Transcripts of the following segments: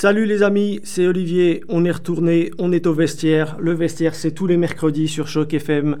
Salut les amis, c'est Olivier, on est retourné, on est au vestiaire. Le vestiaire, c'est tous les mercredis sur Choc FM.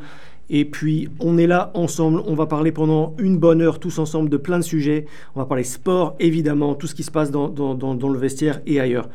Et puis, on est là ensemble, on va parler pendant une bonne heure tous ensemble de plein de sujets. On va parler sport, évidemment, tout ce qui se passe dans, dans, le vestiaire et ailleurs.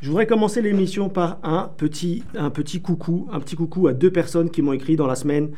Je voudrais commencer l'émission par un petit, un petit coucou, un petit coucou à deux personnes qui m'ont écrit dans la semaine.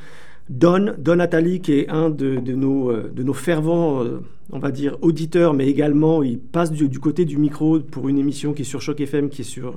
Don, Don Nathalie, qui est un de, nos, euh, de nos fervents, euh, on va dire, auditeurs, mais également il passe du, côté du micro pour une émission qui est sur Choc FM,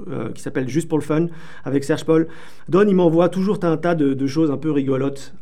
euh, qui s'appelle Juste pour le fun, avec Serge Paul. Don, il m'envoie toujours un tas de, choses un peu rigolotes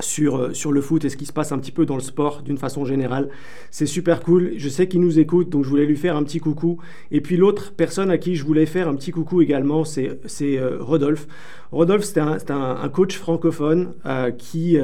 sur le foot et ce qui se passe un petit peu dans le sport d'une façon générale. C'est super cool. Je sais qu'il nous écoute, donc je voulais lui faire un petit coucou. Et puis l'autre personne à qui je voulais faire un petit coucou également, c'est euh, Rodolphe. Rodolphe, c'est un, un, coach francophone euh, qui,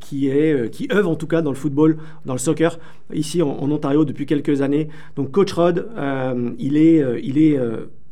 qui, est, qui œuvre en tout cas dans le football, dans le soccer, ici en, Ontario depuis quelques années. Donc coach Rod, il est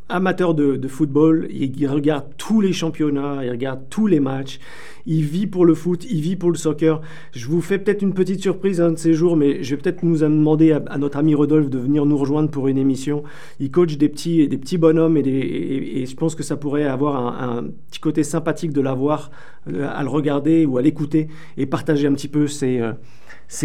amateur de, football, il regarde tous les championnats, il regarde tous les matchs, il vit pour le foot, il vit pour le soccer. Je vous fais peut-être une petite surprise un de ces jours, mais je vais peut-être nous demander à, notre ami Rodolphe de venir nous rejoindre pour une émission. Il coach des petits, des petits bonhommes et, je pense que ça pourrait avoir un, petit côté sympathique de l'avoir, euh, à le regarder ou à l'écouter et partager un petit peu ses, euh,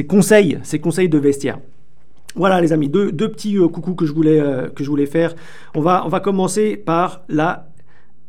conseils, ses conseils de vestiaire. Voilà les amis, deux, petits euh, coucous que je voulais, euh, que je voulais faire. On va, on va commencer par la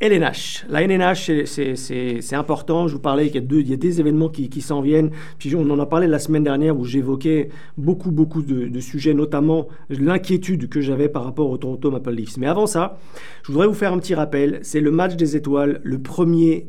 LNH. La LNH, c'est important. Je vous parlais qu'il y, y, a des événements qui, qui s'en viennent. Puis on en a parlé la semaine dernière où j'évoquais beaucoup, beaucoup de, de sujets, notamment l'inquiétude que j'avais par rapport au Toronto Maple Leafs. Mais avant ça, je voudrais vous faire un petit rappel. C'est le match des étoiles, le premier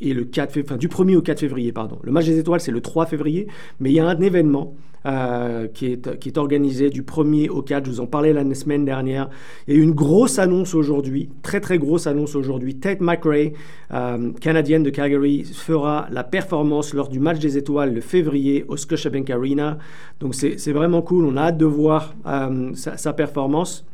et le 4 enfin, du 1er au 4 février, pardon. Le match des étoiles, c'est le 3 février, mais il y a un événement euh, qui, est, qui est organisé du 1er au 4. Je vous en parlais la semaine dernière. Il y a une grosse annonce aujourd'hui, très très grosse annonce aujourd'hui. Tate McRae, euh, canadienne de Calgary, fera la performance lors du match des étoiles le février au Scotiabank Arena. Donc c'est vraiment cool. On a hâte de voir euh, sa performance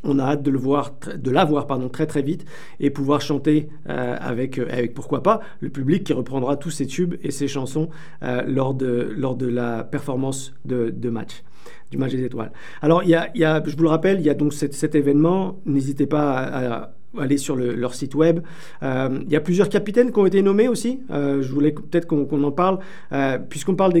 on a hâte de le voir, de la voir pardon, très très vite et pouvoir chanter euh, avec, euh, avec pourquoi pas le public qui reprendra tous ses tubes et ses chansons euh, lors, de, la performance de, match du match des étoiles. Alors, il y a, je vous le rappelle, il y a donc cet événement. N'hésitez pas à, aller sur leur site web. Euh, il y a plusieurs capitaines qui ont été nommés aussi. Euh, je voulais peut-être qu'on en parle. Euh, puisqu'on parle des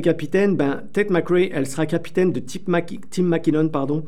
capitaines, ben, Ted McRae, elle sera capitaine de Tim, McKinnon. Pardon.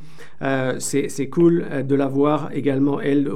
C'est cool de la voir également, elle,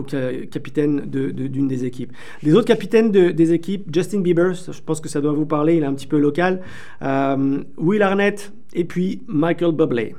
capitaine d'une des équipes. Les autres capitaines des équipes, Justin Bieber, je pense que ça doit vous parler, il est un petit peu local. Will Arnett et puis Michael Bublé.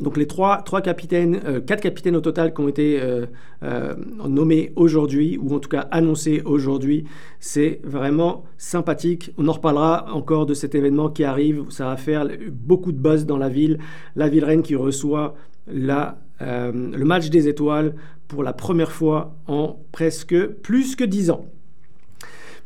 Donc les trois, trois capitaines, euh, quatre capitaines au total qui ont été euh, euh, nommés aujourd'hui, ou en tout cas annoncés aujourd'hui, c'est vraiment sympathique. On en reparlera encore de cet événement qui arrive. Ça va faire beaucoup de buzz dans la ville. La ville reine qui reçoit le match des étoiles pour la première fois en presque plus que dix ans.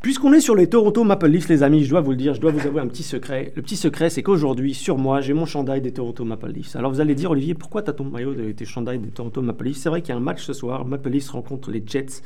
Puisqu'on est sur les Toronto Maple Leafs, les amis, je dois vous le dire, je dois vous avouer un petit secret. Le petit secret, c'est qu'aujourd'hui, sur moi, j'ai mon chandail des Toronto Maple Leafs. Alors vous allez dire, Olivier, pourquoi tu as ton maillot de tes chandails des Toronto Maple Leafs? C'est vrai qu'il y a un match ce soir. Maple Leafs rencontre les Jets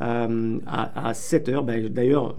euh, à, 7h. Ben, d'ailleurs,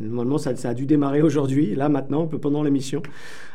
normalement, ça, a dû démarrer aujourd'hui, là, maintenant, pendant l'émission.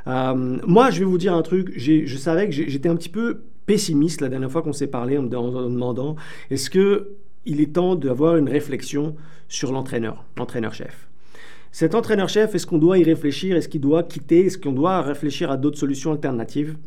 Euh, moi, je vais vous dire un truc. Je savais que j'étais un petit peu pessimiste la dernière fois qu'on s'est parlé en me demandant est-ce que il est temps d'avoir une réflexion sur l'entraîneur, l'entraîneur-chef. Cet entraîneur-chef, est-ce qu'on doit y réfléchir? Est-ce qu'il doit quitter? Est-ce qu'on doit réfléchir à d'autres solutions alternatives?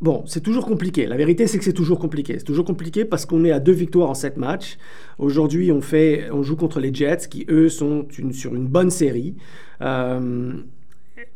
Bon, c'est toujours compliqué. La vérité, c'est que c'est toujours compliqué. C'est toujours compliqué parce qu'on est à deux victoires en sept matchs. Aujourd'hui, on, fait, on joue contre les Jets qui, eux, sont sur une bonne série. Euh,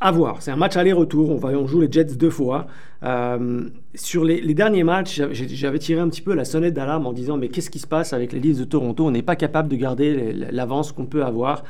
à voir. C'est un match aller-retour. On, va, on joue les Jets deux fois. Euh, sur les, derniers matchs, j'avais tiré un petit peu la sonnette d'alarme en disant mais qu'est-ce qui se passe avec les Leafs de Toronto? On n'est pas capable de garder l'avance qu'on peut avoir.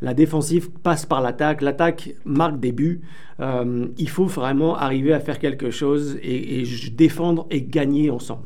La défensive passe par l'attaque. L'attaque marque des buts. Euh, il faut vraiment arriver à faire quelque chose et, défendre et gagner ensemble.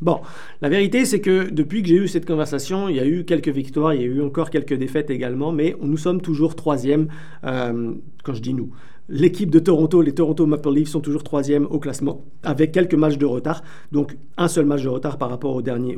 Bon, la vérité, c'est que depuis que j'ai eu cette conversation, il y a eu quelques victoires, il y a eu encore quelques défaites également, mais nous sommes toujours troisième, euh, quand je dis nous. L'équipe de Toronto, les Toronto Maple Leafs sont toujours troisième au classement, avec quelques matchs de retard, donc un seul match de retard par rapport au dernier,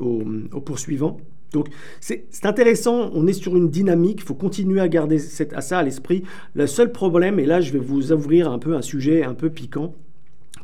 poursuivant. Donc c'est intéressant, on est sur une dynamique, il faut continuer à garder ça à l'esprit. Le seul problème, et là je vais vous ouvrir un peu un sujet un peu piquant,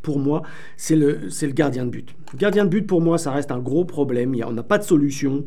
pour moi, c'est le, gardien de but. Le gardien de but, pour moi, ça reste un gros problème. Il on n'a pas de solution.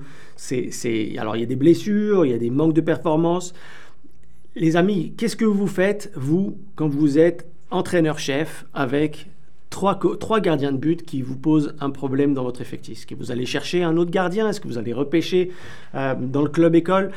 Alors, il y a des blessures, il y a des manques de performance. Les amis, qu'est-ce que vous faites, vous, quand vous êtes entraîneur-chef avec trois, gardiens de but qui vous posent un problème dans votre effectif? Est-ce que vous allez chercher un autre gardien? Est-ce que vous allez repêcher euh, dans le club école?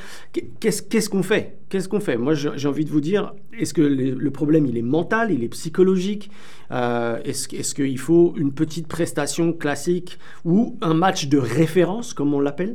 Qu'est-ce qu'on fait? Qu'est-ce qu'on fait? Moi, j'ai envie de vous dire, est-ce que le, problème, il est mental, il est psychologique? Euh, Est-ce qu'il faut une petite prestation classique ou un match de référence, comme on l'appelle?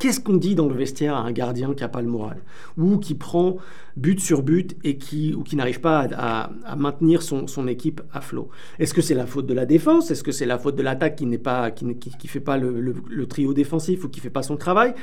Qu'est-ce qu'on dit dans le vestiaire à un gardien qui n'a pas le moral Ou qui prend but sur but et qui, ou qui n'arrive pas à, maintenir son, équipe à flot? Est-ce que c'est la faute de la défense? Est-ce que c'est la faute de l'attaque qui ne qui, qui, fait pas le, trio défensif ou qui fait pas son travail?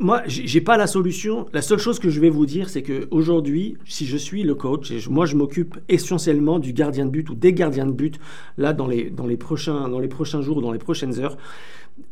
Moi, j'ai pas la solution. La seule chose que je vais vous dire, c'est que aujourd'hui, si je suis le coach, et moi je m'occupe essentiellement du gardien de but ou des gardiens de but, là dans les, prochains, dans les prochains jours ou dans les prochaines heures,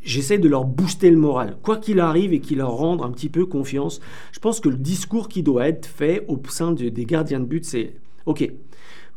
j'essaie de leur booster le moral, quoi qu'il arrive et qu'il leur rende un petit peu confiance. Je pense que le discours qui doit être fait au sein des gardiens de but, c'est OK,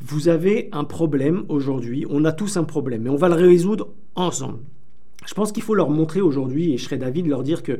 vous avez un problème aujourd'hui, on a tous un problème, mais on va le résoudre ensemble. Je pense qu'il faut leur montrer aujourd'hui, et je serais d'avis de leur dire que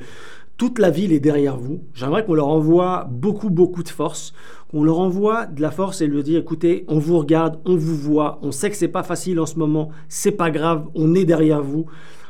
toute la ville est derrière vous. J'aimerais qu'on leur envoie beaucoup, beaucoup de force, qu'on leur envoie de la force et leur dire écoutez, on vous regarde, on vous voit, on sait que c'est pas facile en ce moment, c'est pas grave, on est derrière vous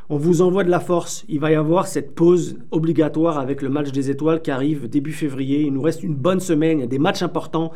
on vous envoie de la force. Il va y avoir cette pause obligatoire avec le match des étoiles qui arrive début février. Il nous reste une bonne semaine, il y a des matchs importants.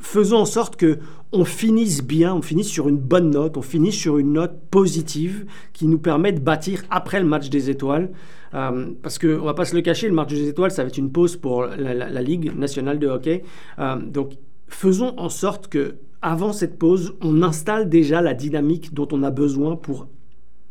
Faisons en sorte que on finisse bien, on finisse sur une bonne note, on finisse sur une note positive qui nous permet de bâtir après le match des étoiles. Euh, parce qu'on ne va pas se le cacher, le match des étoiles, ça va être une pause pour la, Ligue nationale de hockey. Euh, donc faisons en sorte que avant cette pause, on installe déjà la dynamique dont on a besoin pour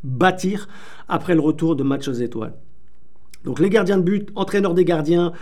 bâtir après le retour de match aux étoiles. Donc les gardiens de but, entraîneurs des gardiens,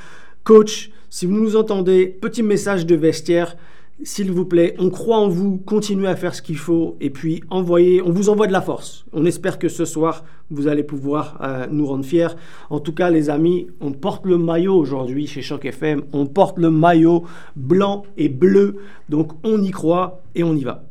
coach, si vous nous entendez, petit message de vestiaire, s'il vous plaît, on croit en vous, continuez à faire ce qu'il faut et puis envoyez, on vous envoie de la force. On espère que ce soir, vous allez pouvoir euh, nous rendre fiers. En tout cas, les amis, on porte le maillot aujourd'hui chez Choc FM, on porte le maillot blanc et bleu, donc on y croit et on y va.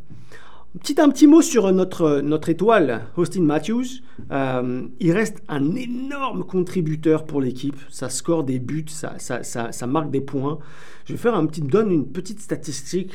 Petit, un petit mot sur notre, notre étoile, Austin Matthews. Euh, il reste un énorme contributeur pour l'équipe. Ça score des buts, ça, ça, ça, marque des points. Je vais faire un petit, donne une petite statistique.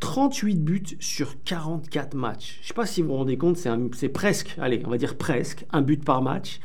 38 buts sur 44 matchs. Je ne sais pas si vous vous rendez compte, c'est presque, allez, on va dire presque, un but par match.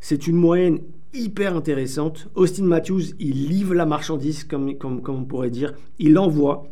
C'est une moyenne hyper intéressante. Austin Matthews, il livre la marchandise, comme, comme, comme on pourrait dire. Il envoie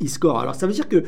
il score. Alors ça veut dire qu'il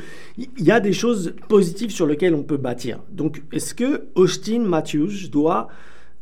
y a des choses positives sur lesquelles on peut bâtir. Donc est-ce que Austin Matthews doit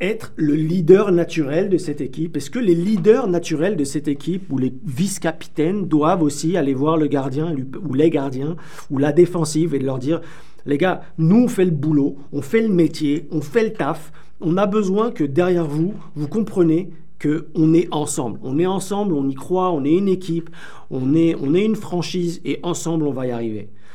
être le leader naturel de cette équipe? Est-ce que les leaders naturels de cette équipe ou les vice-capitaines doivent aussi aller voir le gardien ou les gardiens ou la défensive et leur dire les gars, nous on fait le boulot, on fait le métier, on fait le taf, on a besoin que derrière vous, vous comprenez qu'on est ensemble. On est ensemble, on y croit, on est une équipe, on est, on est une franchise et ensemble, on va y arriver.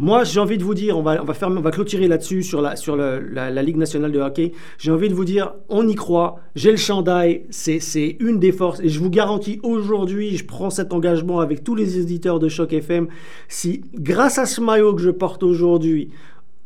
Moi, j'ai envie de vous dire, on va, on va, faire, on va clôturer là-dessus sur, la, sur la, Ligue nationale de hockey. J'ai envie de vous dire, on y croit. J'ai le chandail, c'est une des forces. Et je vous garantis aujourd'hui, je prends cet engagement avec tous les éditeurs de Choc FM. Si, grâce à ce maillot que je porte aujourd'hui,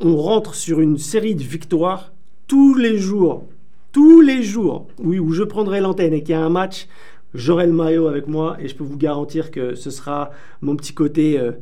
on rentre sur une série de victoires, tous les jours, tous les jours oui, où je prendrai l'antenne et qu'il y a un match, j'aurai le maillot avec moi et je peux vous garantir que ce sera mon petit côté, euh,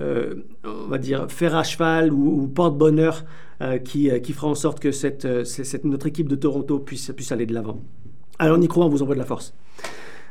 euh, on va dire, fer à cheval ou, porte-bonheur euh, qui, qui, fera en sorte que cette, notre équipe de Toronto puisse, puisse aller de l'avant. Alors on y croit, on vous envoie de la force.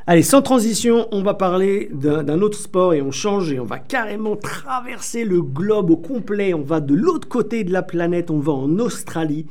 Allez, sans transition, on va parler d'un autre sport et on change et on va carrément traverser le globe au complet. On va de l'autre côté de la planète, on va en Australie.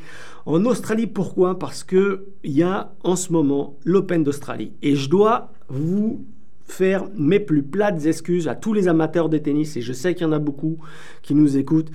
En Australie, pourquoi? Parce qu'il y a en ce moment l'Open d'Australie. Et je dois vous faire mes plus plates excuses à tous les amateurs de tennis, et je sais qu'il y en a beaucoup qui nous écoutent.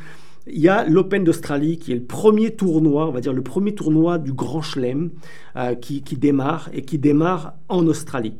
Il y a l'Open d'Australie qui est le premier tournoi, on va dire le premier tournoi du Grand Chelem euh, qui, démarre et qui démarre en Australie.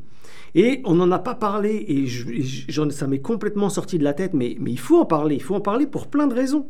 Et on n'en a pas parlé et ça m'est complètement sorti de la tête, mais, il faut en parler. Il faut en parler pour plein de raisons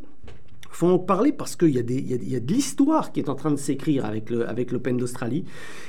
faut en parler parce qu'il y, a de l'histoire qui est en train de s'écrire avec l'Open d'Australie.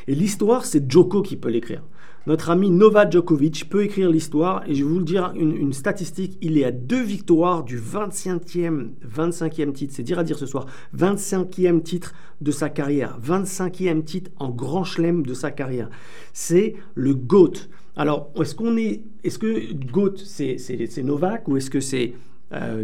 Et l'histoire, c'est Joko qui peut l'écrire. Notre ami Novak Djokovic peut écrire l'histoire et je vais vous le dire une, statistique, il est à deux victoires du 25e, 25e titre, c'est dire à dire ce soir, 25e titre de sa carrière, 25e titre en grand chelem de sa carrière. C'est le GOAT. Alors, est-ce qu'on est, est-ce que GOAT c'est Novak ou est-ce que c'est euh,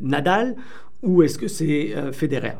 Nadal ou est-ce que c'est euh, Federer?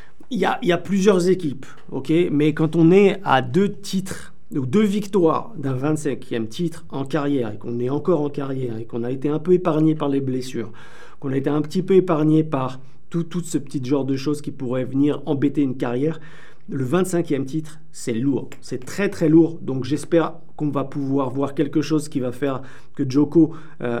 Il y, a, plusieurs équipes, ok, mais quand on est à deux titres donc deux victoires d'un 25e titre en carrière, et qu'on est encore en carrière, et qu'on a été un peu épargné par les blessures, qu'on a été un petit peu épargné par tout, tout ce petit genre de choses qui pourraient venir embêter une carrière, le 25e titre, c'est lourd. C'est très très lourd. Donc j'espère qu'on va pouvoir voir quelque chose qui va faire que Joko euh,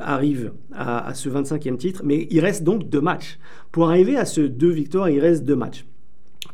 arrive à, ce 25e titre. Mais il reste donc deux matchs. Pour arriver à ce deux victoires, il reste deux matchs.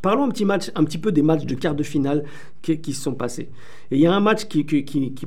Parlons un petit, match, un petit peu des matchs de quart de finale qui, se sont passés. Et il y a un match qui,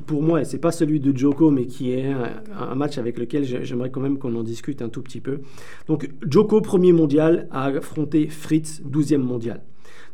pour moi, et c'est pas celui de Joko, mais qui est un, match avec lequel j'aimerais quand même qu'on en discute un tout petit peu. Donc, Joko, premier mondial, a affronté Fritz, 12e mondial.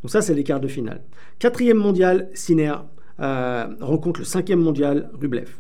Donc ça, c'est les quarts de finale. Quatrième mondial, Sinner euh, rencontre le cinquième mondial, Rublev.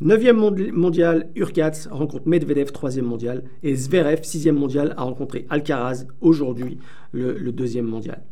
Neuvième mondial, Urkats rencontre Medvedev, troisième mondial. Et Zverev, sixième mondial, a rencontré Alcaraz, aujourd'hui le deuxième mondial.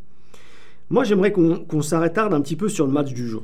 Moi, j'aimerais qu'on s'arrête un petit peu sur le match du jour.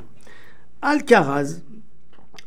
Alcaraz,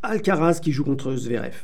Alcaraz qui joue contre Zverev.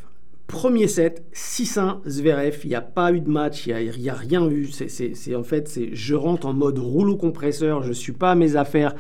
Premier set, 6-1 Zverev, il n'y a pas eu de match, il n'y a, rien eu. C'est en fait, je rentre en mode rouleau compresseur, je ne suis pas à mes affaires.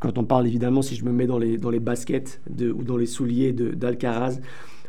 Quand on parle évidemment, si je me mets dans les, dans les baskets ou dans les souliers d'Alcaraz,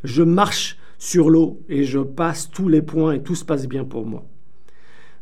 je marche sur l'eau et je passe tous les points et tout se passe bien pour moi.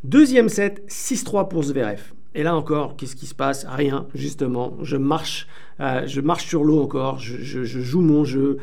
Deuxième set, 6-3 pour Zverev. Et là encore, qu'est-ce qui se passe? Rien, justement. Je marche, euh, je marche sur l'eau encore, je, joue mon jeu.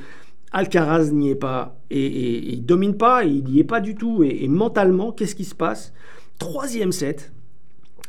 Alcaraz n'y est pas et, et, il domine pas, il n'y est pas du tout. Et, mentalement, qu'est-ce qui se passe? Troisième set.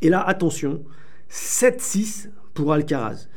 Et là, attention, 7-6 pour Alcaraz.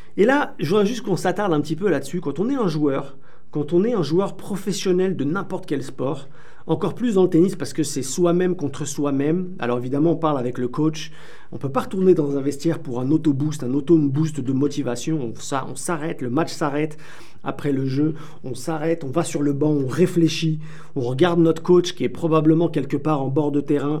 Et là, je voudrais juste qu'on s'attarde un petit peu là-dessus. Quand on est un joueur, quand on est un joueur professionnel de n'importe quel sport, encore plus dans le tennis parce que c'est soi-même contre soi-même. Alors évidemment, on parle avec le coach. On peut pas retourner dans un vestiaire pour un auto-boost, un auto-boost de motivation. On, on s'arrête, le match s'arrête après le jeu. On s'arrête, on va sur le banc, on réfléchit. On regarde notre coach qui est probablement quelque part en bord de terrain,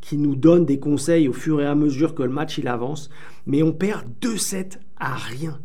qui nous donne des conseils au fur et à mesure que le match il avance. Mais on perd 2-7 à rien.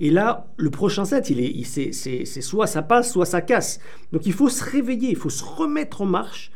Et là, le prochain set, il est, c'est, soit ça passe, soit ça casse. Donc il faut se réveiller, il faut se remettre en marche.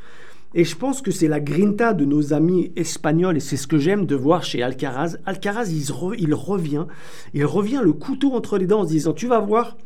Et je pense que c'est la grinta de nos amis espagnols, et c'est ce que j'aime de voir chez Alcaraz. Alcaraz, il, il, revient, il revient le couteau entre les dents en se disant, tu vas voir,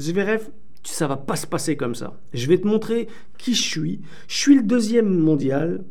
Zverev, ça va pas se passer comme ça. Je vais te montrer qui je suis. Je suis le deuxième mondial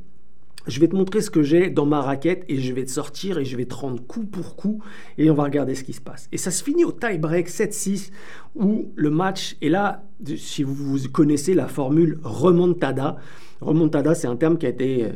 je vais te montrer ce que j'ai dans ma raquette et je vais te sortir et je vais te rendre coup pour coup et on va regarder ce qui se passe. Et ça se finit au tie-break 7-6 où le match, est là, si vous connaissez la formule remontada, remontada c'est un terme qui a été euh,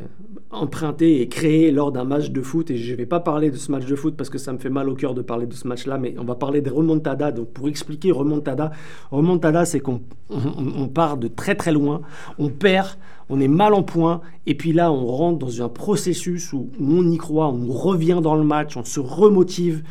emprunté et créé lors d'un match de foot et je ne vais pas parler de ce match de foot parce que ça me fait mal au cœur de parler de ce match-là, mais on va parler de remontada. Donc pour expliquer remontada, remontada c'est qu'on on part de très très loin, on perd on est mal en point, et puis là, on rentre dans un processus où, on y croit, on revient dans le match, on se remotive,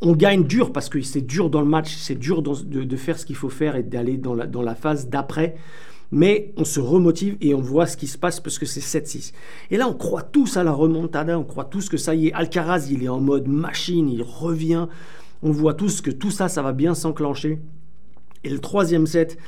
on gagne dur parce que c'est dur dans le match, c'est dur de, faire ce qu'il faut faire et d'aller dans la, dans la phase d'après. Mais on se remotive et on voit ce qui se passe parce que c'est 7-6. Et là, on croit tous à la remontada, on croit tous que ça y est, Alcaraz, il est en mode machine, il revient. On voit tous que tout ça, ça va bien s'enclencher. Et le troisième set,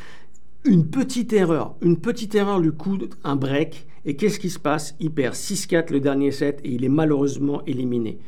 une petite erreur, une petite erreur lui coûte un break. Et qu'est-ce qui se passe? Il perd 6-4 le dernier set et il est malheureusement éliminé.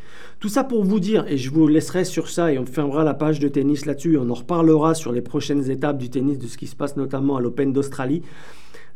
Tout ça pour vous dire, et je vous laisserai sur ça et on fermera la page de tennis là-dessus et on en reparlera sur les prochaines étapes du tennis, de ce qui se passe notamment à l'Open d'Australie.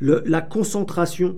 la concentration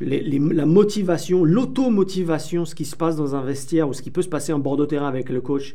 la motivation, l'automotivation, ce qui se passe dans un vestiaire ou ce qui peut se passer en bord de terrain avec le coach,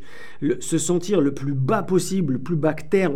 se sentir le plus bas possible, le plus bas terre,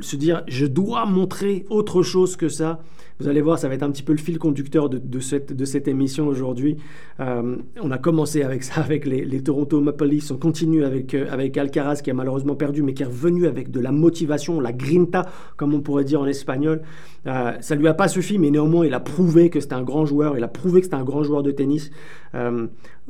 se dire je dois montrer autre chose que ça, Vous allez voir, ça va être un petit peu le fil conducteur de, cette, émission aujourd'hui. Euh, on a commencé avec ça, avec les, Toronto Maple Leafs. On continue avec, euh, avec Alcaraz qui a malheureusement perdu, mais qui est revenu avec de la motivation, la grinta, comme on pourrait dire en espagnol. Euh, ça lui a pas suffi, mais néanmoins, il a prouvé que c'était un grand joueur. Il a prouvé que c'était un grand joueur de tennis.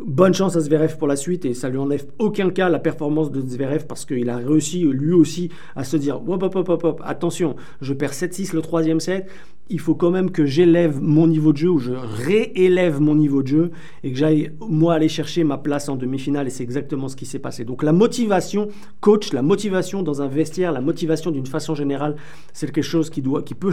Bonne chance à Zverev pour la suite et ça lui enlève aucun cas la performance de Zverev parce qu'il a réussi lui aussi à se dire hop, hop, hop, hop, attention, je perds 7-6 le troisième set, il faut quand même que j'élève mon niveau de jeu ou je réélève mon niveau de jeu et que j'aille moi aller chercher ma place en demi-finale et c'est exactement ce qui s'est passé. Donc la motivation coach, la motivation dans un vestiaire, la motivation d'une façon générale, c'est quelque chose qui, doit, qui peut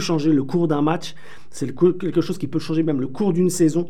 changer le cours d'un match, c'est quelque chose qui peut changer même le cours d'une saison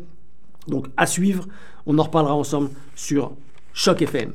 donc à suivre, on en reparlera ensemble sur Choc FM.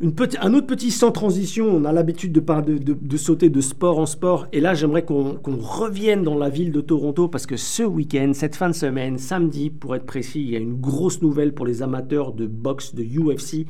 un autre petit sans transition, on a l'habitude de, sauter de sport en sport, et là j'aimerais qu'on revienne dans la ville de Toronto parce que ce week-end, cette fin de semaine, samedi pour être précis, il y a une grosse nouvelle pour les amateurs de boxe, de UFC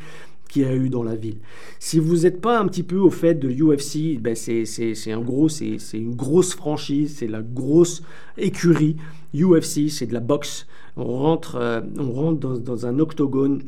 qui a eu dans la ville. Si vous n'êtes pas un petit peu au fait de l'UFC, ben c'est un gros, c'est une grosse franchise, c'est la grosse écurie. UFC, c'est de la boxe. On rentre, euh, on rentre dans, un octogone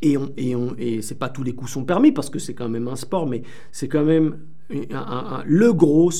et, on, et, c'est pas tous les coups sont permis parce que c'est quand même un sport, mais c'est quand même le gros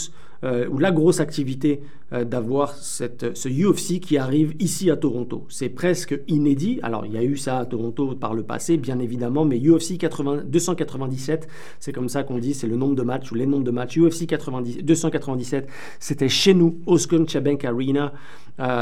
euh, ou la grosse activité euh, d'avoir ce UFC qui arrive ici à Toronto. C'est presque inédit. Alors, il y a eu ça à Toronto par le passé, bien évidemment, mais UFC 80, 297, c'est comme ça qu'on dit, c'est le nombre de matchs ou les nombres de matchs. UFC 90, 297, c'était chez nous, au Scotiabank Arena,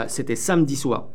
c'était samedi soir.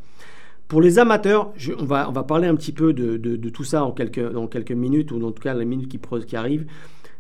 Pour les amateurs, on, va, parler un petit peu de, tout ça en quelques, dans quelques minutes, ou en tout cas les minutes qui, qui arrivent.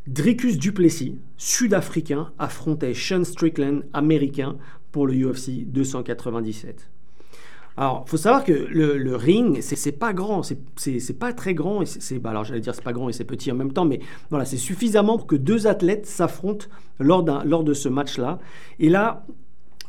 Dricus Duplessis, sud-africain, affrontait Sean Strickland, américain, pour le UFC 297. Alors, faut savoir que le, ring, c'est pas grand, c'est pas très grand, bah, alors j'allais dire c'est pas grand et c'est petit en même temps, mais voilà, c'est suffisamment pour que deux athlètes s'affrontent lors de ce match-là. Et là,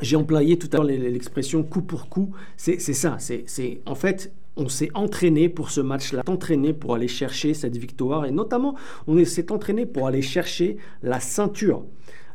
j'ai employé tout à l'heure l'expression coup pour coup, c'est ça, c'est en fait on s'est entraîné pour ce match-là, entraîné pour aller chercher cette victoire et notamment on s'est entraîné pour aller chercher la ceinture.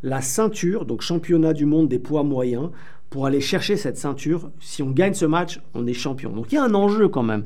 La ceinture, donc championnat du monde des poids moyens, pour aller chercher cette ceinture. Si on gagne ce match, on est champion. Donc il y a un enjeu quand même.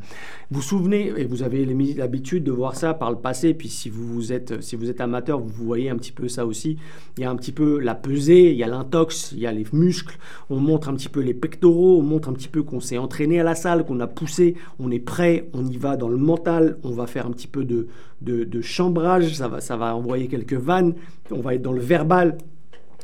Vous vous souvenez, et vous avez l'habitude de voir ça par le passé, puis si vous, êtes, amateur, vous voyez un petit peu ça aussi. Il y a un petit peu la pesée, il y a l'intox, il y a les muscles, on montre un petit peu les pectoraux, on montre un petit peu qu'on s'est entraîné à la salle, qu'on a poussé, on est prêt, on y va dans le mental, on va faire un petit peu de, de, chambrage, ça va, ça va envoyer quelques vannes, on va être dans le verbal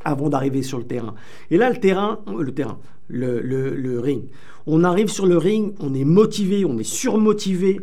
avant d'arriver sur le terrain. Et là, le terrain, le terrain, le, ring. On arrive sur le ring, on est motivé, on est surmotivé.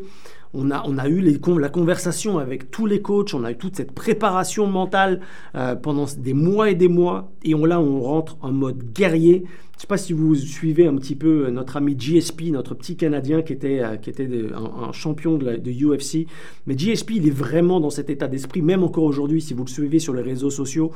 On a, on a eu la conversation avec tous les coachs, on a eu toute cette préparation mentale euh, pendant des mois et des mois. Et là, on rentre en mode guerrier. Je ne sais pas si vous suivez un petit peu euh, notre ami GSP, notre petit Canadien qui était, euh, qui était un, champion de, de, UFC. Mais GSP, il est vraiment dans cet état d'esprit, même encore aujourd'hui, si vous le suivez sur les réseaux sociaux.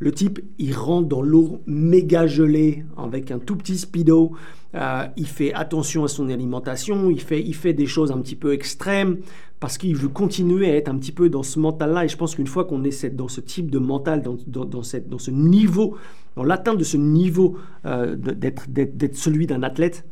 Le type, il rentre dans l'eau méga gelée avec un tout petit speedo. Euh, il fait attention à son alimentation. Il fait, il fait des choses un petit peu extrêmes parce qu'il veut continuer à être un petit peu dans ce mental-là. Et je pense qu'une fois qu'on est dans ce type de mental, dans, cette, dans ce niveau, dans l'atteinte de ce niveau euh, d'être celui d'un athlète,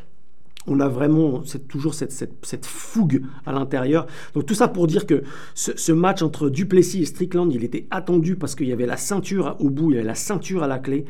on a vraiment toujours cette, fougue à l'intérieur. Donc tout ça pour dire que ce, match entre Duplessis et Strickland, il était attendu parce qu'il y avait la ceinture au bout, il y avait la ceinture à la clé.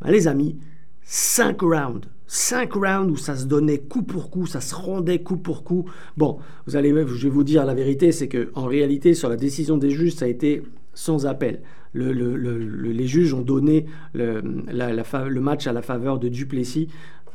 Ben, les amis, 5 rounds. 5 rounds où ça se donnait coup pour coup, ça se rendait coup pour coup. Bon, vous allez, je vais vous dire la vérité, c'est que en réalité, sur la décision des juges, ça a été sans appel. Les juges ont donné le, match à la faveur de Duplessis.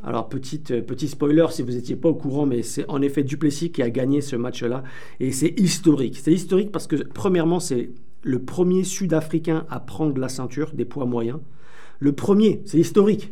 Alors, petite, euh, petit spoiler si vous n'étiez pas au courant, mais c'est en effet Duplessis qui a gagné ce match-là. Et c'est historique. C'est historique parce que, premièrement, c'est le premier Sud-Africain à prendre la ceinture des poids moyens. Le premier, c'est historique.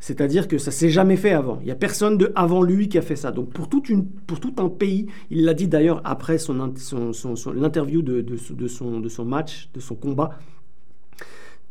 C'est-à-dire que ça s'est jamais fait avant. Il n'y a personne de avant lui qui a fait ça. Donc pour, toute une, pour tout un pays, il l'a dit d'ailleurs après son, son, l'interview de, de, son, de son match, de son combat,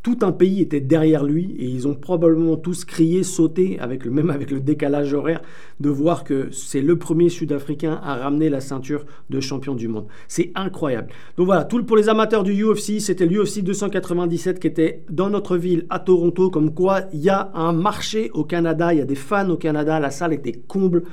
tout un pays était derrière lui et ils ont probablement tous crié, sauté, avec le, même avec le décalage horaire, de voir que c'est le premier Sud-Africain à ramener la ceinture de champion du monde. C'est incroyable. Donc voilà, tout pour les amateurs du UFC, c'était l'UFC 297 qui était dans notre ville à Toronto, comme quoi il y a un marché au Canada, il y a des fans au Canada, la salle était comble.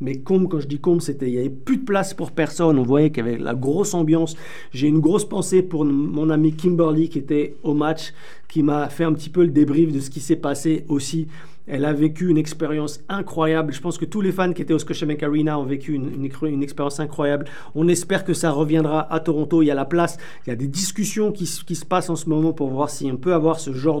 Mais comble, quand je dis comble, c'était il n'y avait plus de place pour personne. On voyait qu'il y avait la grosse ambiance. J'ai une grosse pensée pour mon ami Kimberly qui était au match, qui m'a fait un petit peu le débrief de ce qui s'est passé aussi elle a vécu une expérience incroyable. Je pense que tous les fans qui étaient au Scotiabank Arena ont vécu une, expérience incroyable. On espère que ça reviendra à Toronto. Il y a la place, il y a des discussions qui, qui se passent en ce moment pour voir si on peut avoir ce genre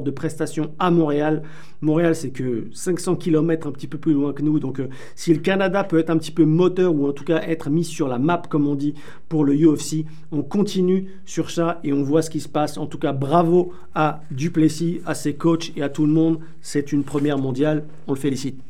de prestation à Montréal. Montréal, c'est que 500 km un petit peu plus loin que nous. Donc, euh, si le Canada peut être un petit peu moteur ou en tout cas être mis sur la map, comme on dit, pour le UFC, on continue sur ça et on voit ce qui se passe. En tout cas, bravo à Duplessis, à ses coachs et à tout le monde. C'est une première mondiale on le félicite.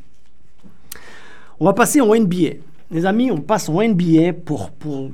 On va passer en NBA. Les amis, on passe en NBA pour, pour,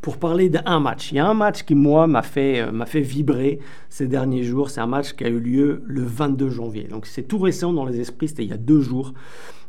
pour parler d'un match. Il y a un match qui, moi, m'a fait, euh, vibrer ces derniers jours. C'est un match qui a eu lieu le 22 janvier. Donc c'est tout récent dans les esprits, c'était il y a deux jours.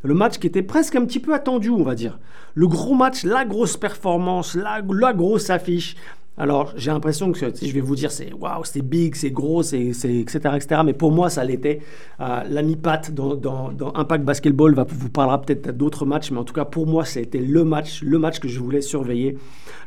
Le match qui était presque un petit peu attendu, on va dire. Le gros match, la grosse performance, la, la grosse affiche. Alors, j'ai l'impression que si je vais vous dire, c'est waouh, c'est big, c'est gros, c'est, etc., etc. Mais pour moi, ça l'était. Euh, L'ami Pat dans, Impact Basketball va, vous parlera peut-être d'autres matchs, mais en tout cas, pour moi, c'était le match, le match que je voulais surveiller.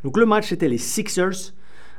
Donc, le match, c'était les Sixers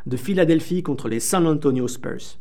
de Philadelphie contre les San Antonio Spurs.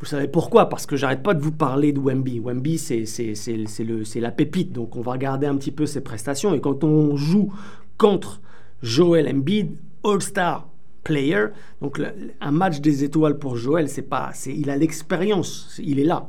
Vous savez pourquoi? Parce que j'arrête pas de vous parler de Wemby. Wemby, c'est la pépite. Donc, on va regarder un petit peu ses prestations. Et quand on joue contre Joel Embiid, All-Star, player. Donc un match des étoiles pour Joël, c'est pas, c'est, il a l'expérience, il est là.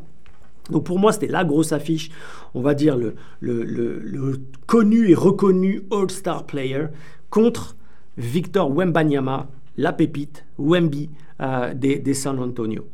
Donc pour moi, c'était la grosse affiche, on va dire le, connu et reconnu All-Star player contre Victor Wembanyama, la pépite, Wemby euh, des San Antonio.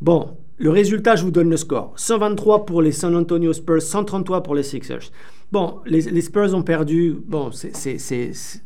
Bon, le résultat, je vous donne le score. 123 pour les San Antonio Spurs, 133 pour les Sixers. Bon, les, Spurs ont perdu. Bon, c'est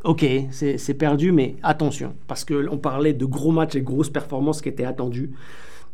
ok, c'est perdu, mais attention, parce qu'on parlait de gros matchs et grosses performances qui étaient attendues.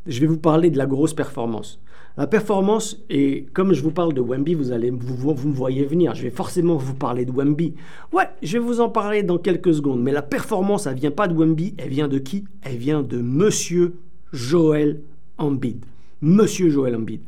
Je vais vous parler de la grosse performance. La performance, et comme je vous parle de Wemby, vous allez vous, me voyez venir. Je vais forcément vous parler de Wemby. Ouais, je vais vous en parler dans quelques secondes. Mais la performance, elle vient pas de Wemby. Elle vient de qui? Elle vient de Monsieur Joel Embiid. Monsieur Joel Embiid.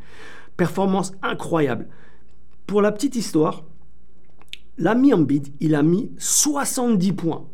Performance incroyable. Pour la petite histoire, l'ami Embiid, il a mis 70 points.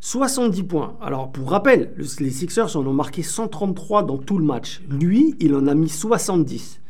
70 points. Alors, pour rappel, les Sixers en ont marqué 133 dans tout le match. Lui, il en a mis 70.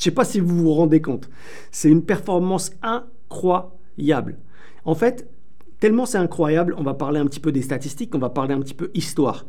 Je ne sais pas si vous vous rendez compte. C'est une performance incroyable. En fait, tellement c'est incroyable, on va parler un petit peu des statistiques, on va parler un petit peu histoire.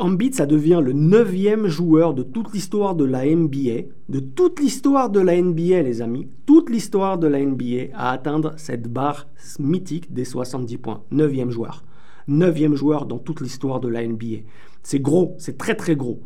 Embiid, ça devient le neuvième joueur de toute l'histoire de la NBA, de toute l'histoire de la NBA, les amis, toute l'histoire de la NBA à atteindre cette barre mythique des 70 points. Neuvième joueur. Neuvième joueur dans toute l'histoire de la NBA. C'est gros, c'est très très gros.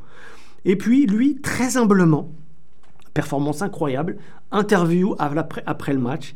Et puis, lui, très humblement, performance incroyable, interview après le match,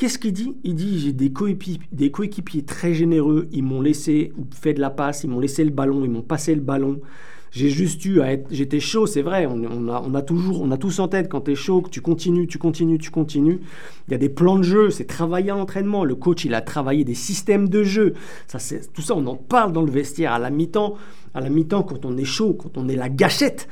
Qu'est-ce qu'il dit? Il dit j'ai des coéquipiers, très généreux, ils m'ont laissé fait de la passe, ils m'ont laissé le ballon, ils m'ont passé le ballon. J'ai juste eu à être, j'étais chaud, c'est vrai. On, a, toujours, on a tous en tête quand tu es chaud, que tu continues, tu continues, tu continues. Il y a des plans de jeu, c'est travailler à l'entraînement. Le coach, il a travaillé des systèmes de jeu. Ça, tout ça, on en parle dans le vestiaire à la mi-temps. À la mi-temps, quand on est chaud, quand on est la gâchette,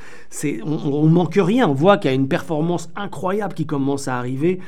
c'est, on, on manque rien. On voit qu'il y a une performance incroyable qui commence à arriver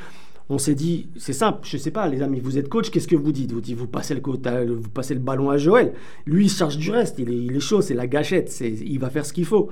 on s'est dit, c'est simple, je sais pas, les amis, vous êtes coach, qu'est-ce que vous dites? Vous dites, vous passez le, vous passez le ballon à Joël. Lui, il charge du reste, il est, chaud, c'est la gâchette, il va faire ce qu'il faut.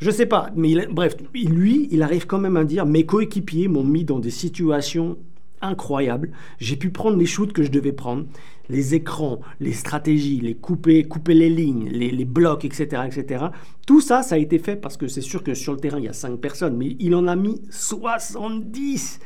Je sais pas, mais bref, lui, il arrive quand même à dire, mes coéquipiers m'ont mis dans des situations incroyables. J'ai pu prendre les shoots que je devais prendre, les écrans, les stratégies, les couper, couper les lignes, les, les blocs, etc., etc. Tout ça, ça a été fait parce que c'est sûr que sur le terrain, il y a 5 personnes, mais il en a mis 70.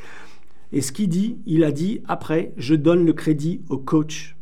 Et ce qu'il dit, il a dit après, je donne le crédit au coach.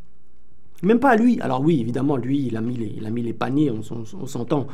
Même pas à lui. Alors oui, évidemment, lui, il a mis les, il a mis les paniers, on, s'entend.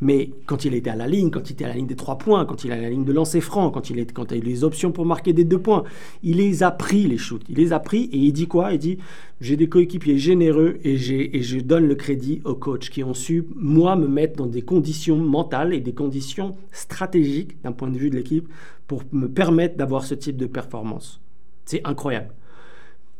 Mais quand il était à la ligne, quand il était à la ligne des trois points, quand il est à la ligne de lancer franc, quand il, est, quand il a eu les options pour marquer des deux points, il les a pris, les shoots. Il les a pris et il dit quoi? Il dit J'ai des coéquipiers généreux et, et je donne le crédit aux coachs qui ont su, moi, me mettre dans des conditions mentales et des conditions stratégiques d'un point de vue de l'équipe pour me permettre d'avoir ce type de performance. C'est incroyable.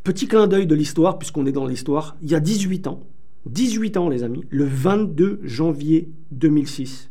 Petit clin d'œil de l'histoire, puisqu'on est dans l'histoire, il y a 18 ans, 18 ans les amis, le 22 janvier 2006.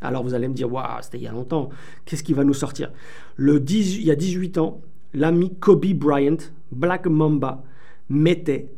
Alors vous allez me dire, waouh, c'était il y a longtemps, qu'est-ce qui va nous sortir? Le Il y a 18 ans, l'ami Kobe Bryant, Black Mamba, mettait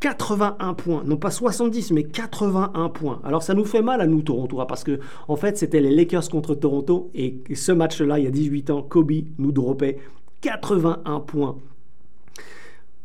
81 points, non pas 70, mais 81 points. Alors ça nous fait mal à nous, Toronto, hein, parce que en fait c'était les Lakers contre Toronto, et ce match-là, il y a 18 ans, Kobe nous dropait 81 points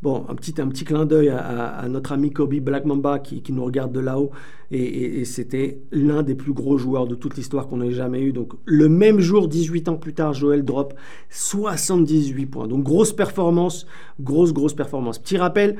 Bon, un petit, un petit clin d'œil à, notre ami Kobe Black Mamba qui, nous regarde de là-haut. Et, c'était l'un des plus gros joueurs de toute l'histoire qu'on ait jamais eu. Donc, le même jour, 18 ans plus tard, Joël drop 78 points. Donc, grosse performance, grosse, grosse performance. Petit rappel,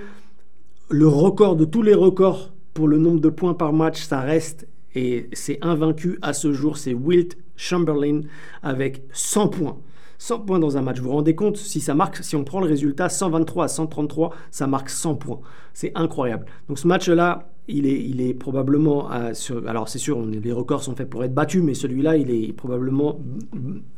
le record de tous les records pour le nombre de points par match, ça reste et c'est invaincu à ce jour, c'est Wilt Chamberlain avec 100 points. 100 points dans un match. Vous vous rendez compte, si ça marque, si on prend le résultat 123 à 133, ça marque 100 points. C'est incroyable. Donc ce match-là, il est, il est probablement, alors c'est sûr, les records sont faits pour être battus, mais celui-là, il est probablement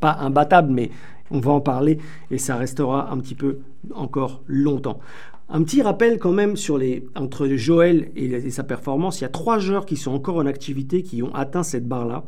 pas imbattable, mais on va en parler et ça restera un petit peu encore longtemps. Un petit rappel quand même sur les, entre Joël et sa performance, il y a trois joueurs qui sont encore en activité qui ont atteint cette barre-là.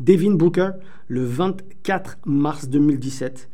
Devin Booker, le 24 mars 2017.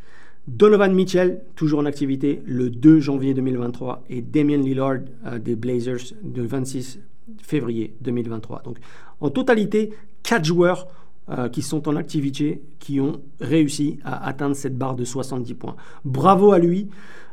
Donovan Mitchell, toujours en activité, le 2 janvier 2023. Et Damien Lillard euh, des Blazers, le 26 février 2023. Donc, en totalité, 4 joueurs euh, qui sont en activité, qui ont réussi à atteindre cette barre de 70 points. Bravo à lui.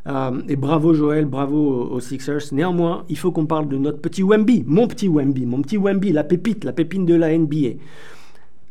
Euh, et bravo Joël, bravo aux, Sixers. Néanmoins, il faut qu'on parle de notre petit Wemby, mon petit Wemby, mon petit Wemby, la pépite, la pépine de la NBA.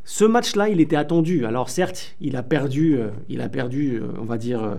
Ce match-là, il était attendu. Alors certes, il a perdu, euh, il a perdu, euh, on va dire, euh,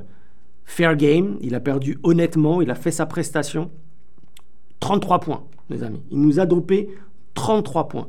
fair game. Il a perdu honnêtement. Il a fait sa prestation. 33 points, mes amis. Il nous a dopé 33 points.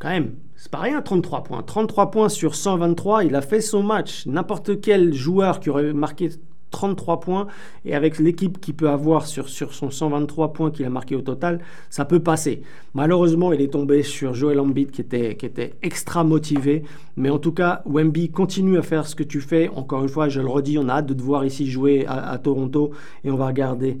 Quand même, c'est pas rien, 33 points. 33 points sur 123, il a fait son match. N'importe quel joueur qui aurait marqué 33 points. Et avec l'équipe qu'il peut avoir sur, sur son 123 points qu'il a marqué au total, ça peut passer. Malheureusement, il est tombé sur Joel Embiid qui était, extra motivé. Mais en tout cas, Wemby continue à faire ce que tu fais. Encore une fois, je le redis, on a hâte de te voir ici jouer à, à Toronto. Et on va regarder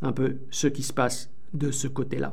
un peu ce qui se passe de ce côté-là.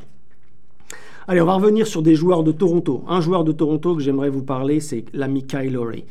Allez, on va revenir sur des joueurs de Toronto. Un joueur de Toronto que j'aimerais vous parler, c'est l'ami Kyle Lowry.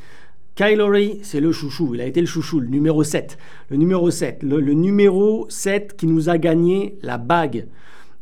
Kylori, c'est le chouchou, il a été le chouchou, le numéro 7. Le numéro 7, le, numéro 7 qui nous a gagné la bague.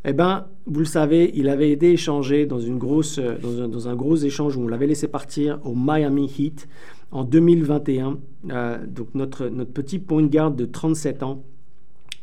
Eh bien, vous le savez, il avait été échangé dans, une grosse, dans, un, gros échange où on l'avait laissé partir au Miami Heat en 2021. Euh, donc notre, notre petit point de garde de 37 ans,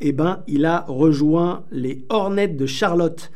eh ben, il a rejoint les Hornets de Charlotte.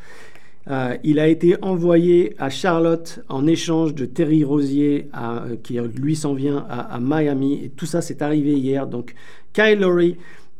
Euh, il a été envoyé à Charlotte en échange de Terry Rosier, euh, qui lui s'en vient à, Miami. Et tout ça, c'est arrivé hier. Donc, Kyle Lowry,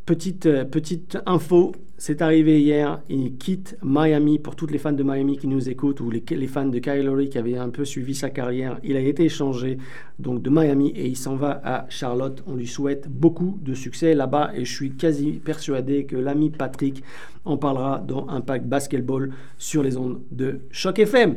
petite, euh, petite info, c'est arrivé hier. Il quitte Miami. Pour toutes les fans de Miami qui nous écoutent, ou les, fans de Kyle qui avaient un peu suivi sa carrière, il a été échangé donc de Miami et il s'en va à Charlotte. On lui souhaite beaucoup de succès là-bas et je suis quasi persuadé que l'ami Patrick en parlera dans Impact Basketball sur les ondes de Choc FM.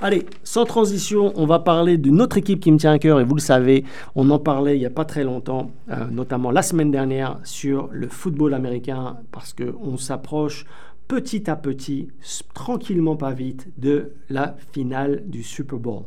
Allez, sans transition, on va parler d'une autre équipe qui me tient à cœur et vous le savez, on en parlait il n'y a pas très longtemps, euh, notamment la semaine dernière sur le football américain parce qu'on s'approche petit à petit, tranquillement pas vite, de la finale du Super Bowl.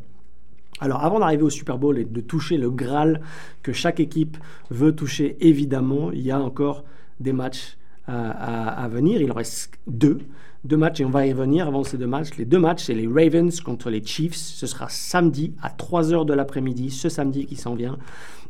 Alors avant d'arriver au Super Bowl et de toucher le Graal que chaque équipe veut toucher, évidemment, il y a encore des matchs à, venir. Il en reste deux. Deux matchs et on va y revenir avant ces deux matchs. Les deux matchs, c'est les Ravens contre les Chiefs. Ce sera samedi à 3h de l'après-midi, ce samedi qui s'en vient.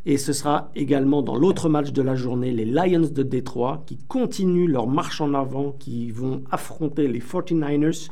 Et ce sera également dans l'autre match de la journée, les Lions de Détroit qui continuent leur marche en avant, qui vont affronter les 49ers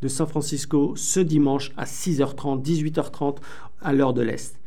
de San Francisco ce dimanche à 6h30, 18h30 à l'heure de l'Est.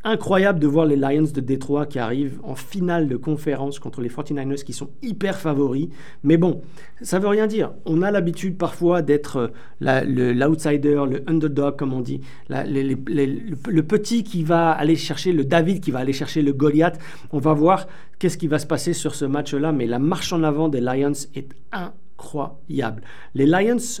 Incroyable de voir les Lions de Détroit qui arrivent en finale de conférence contre les 49ers qui sont hyper favoris. Mais bon, ça veut rien dire. On a l'habitude parfois d'être euh, l'outsider, le, underdog, comme on dit, le, petit qui va aller chercher, le David qui va aller chercher le Goliath. On va voir qu'est-ce qui va se passer sur ce match-là. Mais la marche en avant des Lions est incroyable incroyable. Les Lions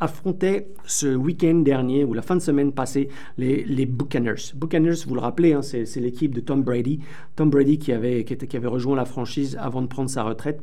affrontaient ce week-end dernier ou la fin de semaine passée les, les Buccaneers. Buccaneers, vous le rappelez, hein, c'est l'équipe de Tom Brady. Tom Brady qui avait, qui, était, qui avait rejoint la franchise avant de prendre sa retraite.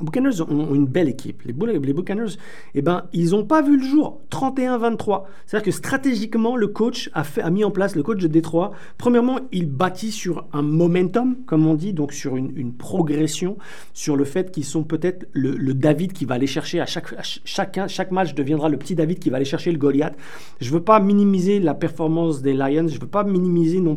Buccaneers ont une belle équipe. Les, Buccaneers, eh ben, ils n'ont pas vu le jour. 31-23. C'est-à-dire que stratégiquement, le coach a, mis en place, le coach de Détroit, premièrement, il bâtit sur un momentum, comme on dit, donc sur une, progression, sur le fait qu'ils sont peut-être le, David qui va aller chercher à chaque, match deviendra le petit David qui va aller chercher le Goliath. Je ne veux pas minimiser la performance des Lions, je ne veux pas minimiser non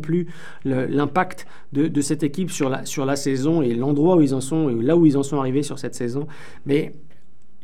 plus l'impact de, de, cette équipe sur la, sur la saison et l'endroit où ils en sont, et là où ils en sont arrivés sur cette saison. Mais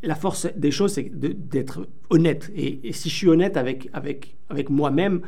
la force des choses, c'est d'être honnête. Et, si je suis honnête avec, avec, avec moi-même,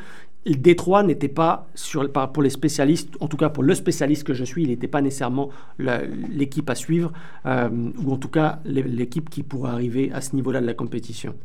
le Détroit n'était pas, sur, pour les spécialistes, en tout cas pour le spécialiste que je suis, il n'était pas nécessairement l'équipe à suivre, euh, ou en tout cas l'équipe qui pourrait arriver à ce niveau-là de la compétition.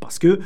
Parce qu'il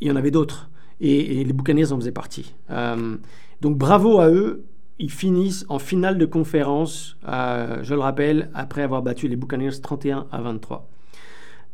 y en avait d'autres, et, les Buccaneers en faisaient partie. Euh, donc bravo à eux, ils finissent en finale de conférence, euh, je le rappelle, après avoir battu les Buccaneers 31 à 23.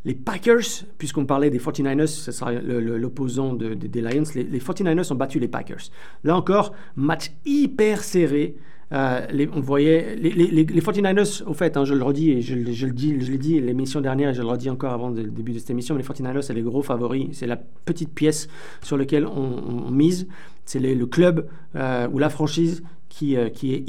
Les Packers, puisqu'on parlait des 49ers, ce sera l'opposant des Lions, les, 49ers ont battu les Packers. Là encore, match hyper serré. Euh, les, on voyait les, les, 49ers, au fait, hein, je le redis et je, je l'ai dit l'émission dernière et je le redis encore avant le début de cette émission, les 49ers, c'est les gros favoris, c'est la petite pièce sur laquelle on, mise, c'est le club euh, ou la franchise euh, qui, est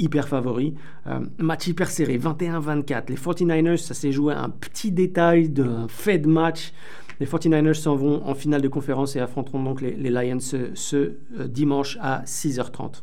hyper favori. Euh, match hyper serré, 21-24. Les 49ers, ça s'est joué un petit détail d'un fait de match. Les 49ers s'en vont en finale de conférence et affronteront donc les, Lions ce, euh, dimanche à 6h30.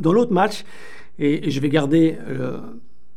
Dans l'autre match, et, je vais garder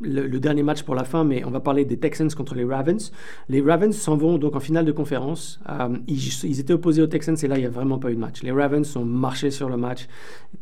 le, dernier match pour la fin, mais on va parler des Texans contre les Ravens. Les Ravens s'en vont donc en finale de conférence. ils, ils, étaient opposés aux Texans et là, il n'y a vraiment pas eu de match. Les Ravens ont marché sur le match.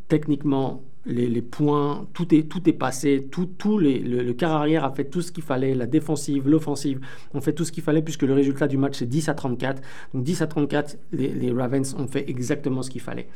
Techniquement, les, points, tout est, tout est passé, tout, les, le, le, quart arrière a fait tout ce qu'il fallait, la défensive, l'offensive ont fait tout ce qu'il fallait puisque le résultat du match c'est 10 à 34. Donc 10 à 34, les, Ravens ont fait exactement ce qu'il fallait.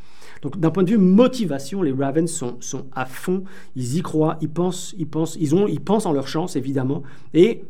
Donc d'un point de vue motivation, les Ravens sont, sont à fond, ils y croient, ils pensent, ils pensent, ils ont, ils pensent en leur chance évidemment et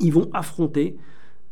ils vont affronter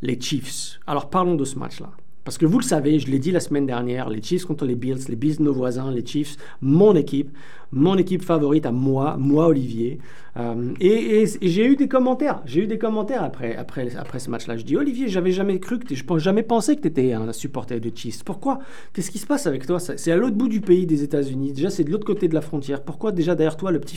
les Chiefs. Alors parlons de ce match-là. Parce que vous le savez, je l'ai dit la semaine dernière, les Chiefs contre les Bills, les Bills nos voisins, les Chiefs, mon équipe, mon équipe favorite à moi, moi Olivier. Euh, et, j'ai eu des commentaires, j'ai eu des commentaires après, après, après ce match-là. Je dis Olivier, j'avais jamais cru que je jamais pensé que tu étais un supporter de Chiefs. Pourquoi? Qu'est-ce qui se passe avec toi? C'est à l'autre bout du pays des États-Unis. Déjà, c'est de l'autre côté de la frontière. Pourquoi déjà derrière toi, le petit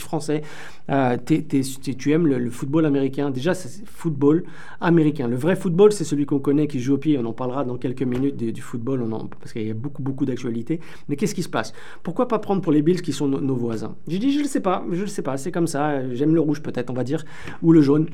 Français, euh, tu aimes le, football américain? Déjà, c'est football américain. Le vrai football, c'est celui qu'on connaît, qui joue au pied. On en parlera dans quelques minutes du, football, parce qu'il y a beaucoup beaucoup d'actualité. Mais qu'est-ce qui se passe? Pourquoi pas prendre pour les Bills qui sont nos voisins. J'ai dit, je ne sais pas, je ne sais pas, c'est comme ça, j'aime le rouge peut-être, on va dire, ou le jaune.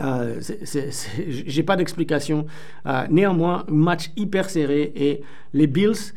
Euh, j'ai pas d'explication. Euh, néanmoins, match hyper serré et les Bills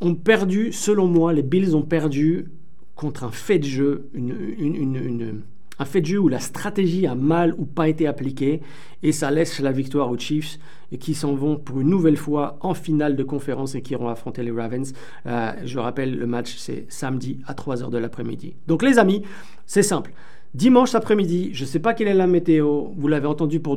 ont perdu, selon moi, les Bills ont perdu contre un fait de jeu, une, une un fait de jeu où la stratégie a mal ou pas été appliquée et ça laisse la victoire aux Chiefs qui s'en vont pour une nouvelle fois en finale de conférence et qui iront affronter les Ravens. Euh, je rappelle, le match c'est samedi à 3h de l'après-midi. Donc les amis, c'est simple. Dimanche après-midi, je ne sais pas quelle est la météo, vous l'avez entendu pour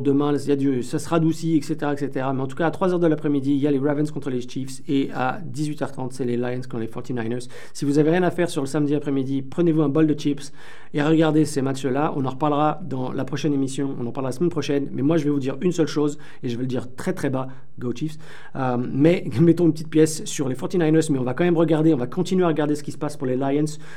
demain, il y a du, ça se radoucit, etc., etc. Mais en tout cas, à 3h de l'après-midi, il y a les Ravens contre les Chiefs et à 18h30, c'est les Lions contre les 49ers. Si vous n'avez rien à faire sur le samedi après-midi, prenez-vous un bol de chips et regardez ces matchs-là. On en reparlera dans la prochaine émission, on en parlera la semaine prochaine. Mais moi, je vais vous dire une seule chose et je vais le dire très très bas, Go Chiefs. Euh, mais mettons une petite pièce sur les 49ers, mais on va quand même regarder, on va continuer à regarder ce qui se passe pour les Lions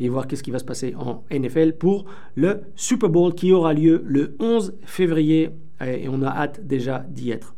et voir qu'est-ce qui va se passer en NFL pour le Super Bowl qui aura lieu le 11 février et on a hâte déjà d'y être.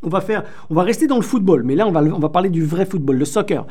On va, faire, on va rester dans le football, mais là on va, on va parler du vrai football, le soccer.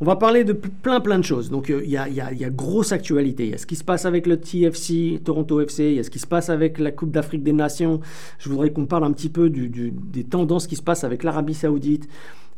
On va parler de plein plein de choses. Donc euh, il y, a, y, a, grosse actualité. Il y a ce qui se passe avec le TFC, Toronto FC, il y a ce qui se passe avec la Coupe d'Afrique des Nations. Je voudrais qu'on parle un petit peu des tendances qui se passent avec l'Arabie Saoudite.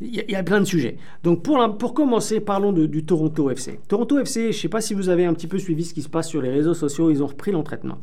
Il y, a plein de sujets. Donc pour, pour commencer, parlons du Toronto FC. Toronto FC, je ne sais pas si vous avez un petit peu suivi ce qui se passe sur les réseaux sociaux, ils ont repris l'entraînement.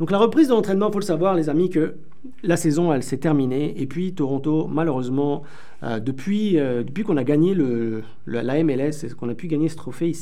Donc la reprise de l'entraînement, il faut le savoir, les amis, que la saison, elle s'est terminée. Et puis Toronto, malheureusement, euh, depuis, euh, depuis qu'on a gagné le, la MLS, qu'on a pu gagner ce trophée,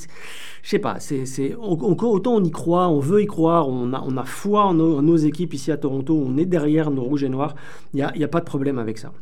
je sais pas, c'est, autant on y croit, on veut y croire, on a, on a foi en nos, équipes ici à Toronto, on est derrière nos rouges et noirs, il n'y a, a pas de problème avec ça.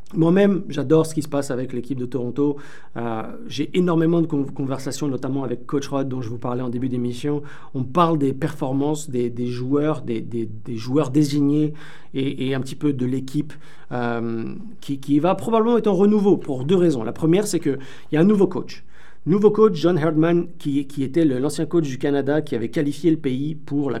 Moi-même, j'adore ce qui se passe avec l'équipe de Toronto. Euh, j'ai énormément de conversations, notamment avec Coach Rod, dont je vous parlais en début d'émission. On parle des performances des, joueurs, des, joueurs désignés et, un petit peu de l'équipe euh, qui, va probablement être en renouveau pour deux raisons. La première, c'est qu'il y a un nouveau coach. Nouveau coach, John Herdman, qui, était l'ancien coach du Canada, qui avait qualifié le pays pour la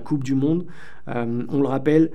Coupe du Monde, euh, on le rappelle,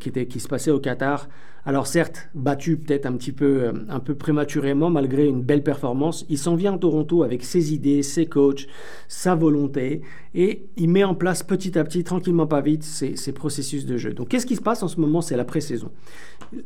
qui se passait au Qatar. Alors certes, battu peut-être un petit peu, euh, un peu prématurément, malgré une belle performance, il s'en vient à Toronto avec ses idées, ses coachs, sa volonté, et il met en place petit à petit, tranquillement pas vite, ses, ses processus de jeu. Donc qu'est-ce qui se passe en ce moment? C'est la pré-saison.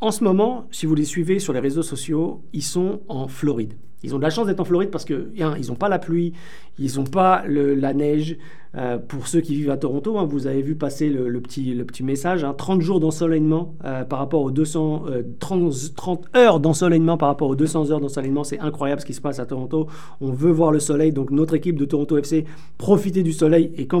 En ce moment, si vous les suivez sur les réseaux sociaux, ils sont en Floride. Ils ont de la chance d'être en Floride parce que, ils n'ont pas la pluie, ils n'ont pas la neige. Euh, pour ceux qui vivent à Toronto, hein, vous avez vu passer le, petit, le petit message, 30 hein. jours d'ensoleillement euh, par rapport aux 200, 30, 30, heures d'ensoleillement par rapport aux 200 heures d'ensoleillement. C'est incroyable ce qui se passe à Toronto. On veut voir le soleil, donc notre équipe de Toronto FC, profitez du soleil et quand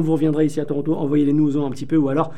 vous reviendrez ici à Toronto, envoyez-les nous un petit peu ou alors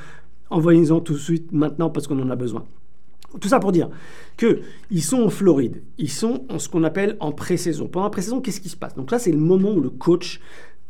envoyez-les-en tout de suite maintenant parce qu'on en a besoin. Tout ça pour dire qu'ils sont en Floride, ils sont en ce qu'on appelle en pré-saison. Pendant la pré-saison, qu'est-ce qui se passe? Donc là, c'est le moment où le coach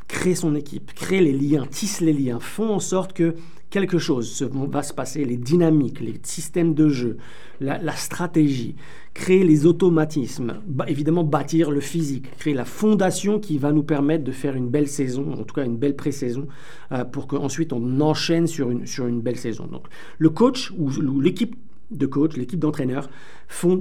crée son équipe, crée les liens, tisse les liens, font en sorte que quelque chose va se passer, les dynamiques, les systèmes de jeu, la, stratégie, créer les automatismes, évidemment bâtir le physique, créer la fondation qui va nous permettre de faire une belle saison, en tout cas une belle pré-saison, euh, pour qu'ensuite on enchaîne sur une, sur une belle saison. Donc le coach ou l'équipe de coach, l'équipe d'entraîneurs font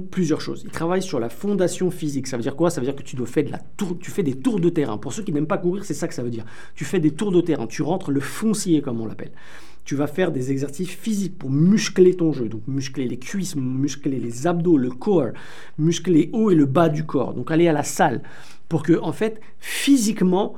plusieurs choses. Ils travaillent sur la fondation physique. Ça veut dire quoi? Ça veut dire que tu dois faire de la tour, tu fais des tours de terrain. Pour ceux qui n'aiment pas courir, c'est ça que ça veut dire. Tu fais des tours de terrain. Tu rentres le foncier comme on l'appelle. Tu vas faire des exercices physiques pour muscler ton jeu. Donc muscler les cuisses, muscler les abdos, le corps, muscler haut et le bas du corps. Donc aller à la salle pour que en fait physiquement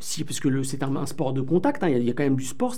si, parce que c'est un, sport de contact, hein, il, y a, quand même du sport,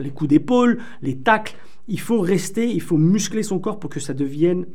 les coups d'épaule, les tacles, il faut rester, il faut muscler son corps pour que ça devienne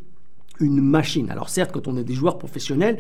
une machine. Alors certes, quand on est des joueurs professionnels,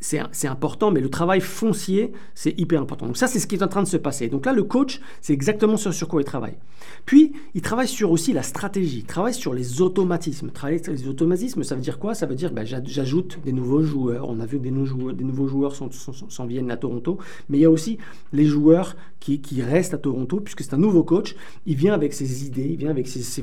c'est important, mais le travail foncier, c'est hyper important. Donc ça, c'est ce qui est en train de se passer. Donc là, le coach, c'est exactement sur, sur quoi il travaille. Puis, il travaille sur aussi la stratégie, il travaille sur les automatismes. Travailler sur les automatismes, ça veut dire quoi? Ça veut dire, ben, j'ajoute des nouveaux joueurs. On a vu que des, nouveaux, des nouveaux joueurs s'en viennent à Toronto, mais il y a aussi les joueurs qui, qui restent à Toronto, puisque c'est un nouveau coach. Il vient avec ses idées, il vient avec ses,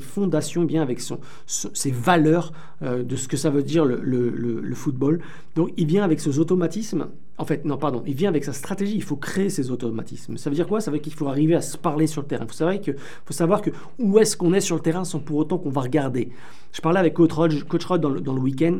fondations, il vient avec son, ses valeurs euh, de ce que ça veut dire le, football. Donc il vient avec ses automatismes. En fait, non, pardon, il vient avec sa stratégie. Il faut créer ces automatismes. Ça veut dire quoi? Ça veut dire qu'il faut arriver à se parler sur le terrain. Il faut savoir que, faut savoir que où est-ce qu'on est sur le terrain sans pour autant qu'on va regarder. Je parlais avec Coach Rod, Coach Rod dans le, dans le week-end.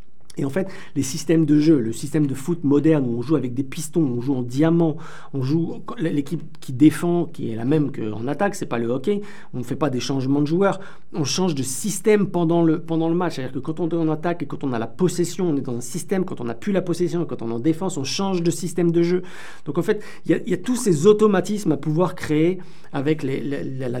Et en fait, les systèmes de jeu, le système de foot moderne où on joue avec des pistons, on joue en diamant, on joue l'équipe qui défend, qui est la même qu'en attaque, c'est pas le hockey. On ne fait pas des changements de joueurs, on change de système pendant le, pendant le match. C'est-à-dire que quand on est en attaque et quand on a la possession, on est dans un système. Quand on n'a plus la possession, quand on est en défense, on change de système de jeu. Donc en fait, il y, a tous ces automatismes à pouvoir créer avec la,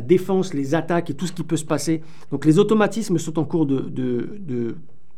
défense, les attaques et tout ce qui peut se passer. Donc les automatismes sont en cours de, de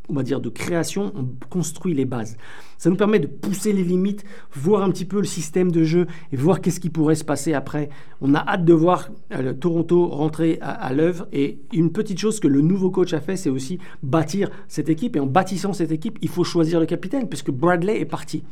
on va dire, de création, on construit les bases. Ça nous permet de pousser les limites, voir un petit peu le système de jeu et voir qu'est-ce qui pourrait se passer après. On a hâte de voir euh, Toronto rentrer à, l'œuvre. Et une petite chose que le nouveau coach a fait, c'est aussi bâtir cette équipe. Et en bâtissant cette équipe, il faut choisir le capitaine, puisque Bradley est parti.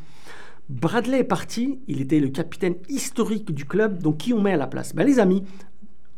Bradley est parti, il était le capitaine historique du club, donc qui on met à la place? Ben, Les amis,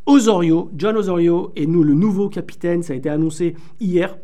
Osorio, John Osorio est nous le nouveau capitaine, ça a été annoncé hier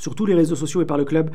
sur tous les réseaux sociaux et par le club.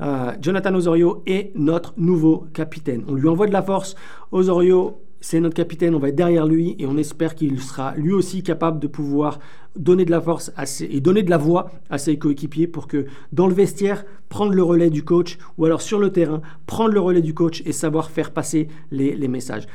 Euh, Jonathan Osorio est notre nouveau capitaine. On lui envoie de la force. Osorio, c'est notre capitaine, on va être derrière lui et on espère qu'il sera lui aussi capable de pouvoir donner de la force et donner de la voix à ses coéquipiers pour que dans le vestiaire, prendre le relais du coach ou alors sur le terrain, prendre le relais du coach et savoir faire passer les, les messages.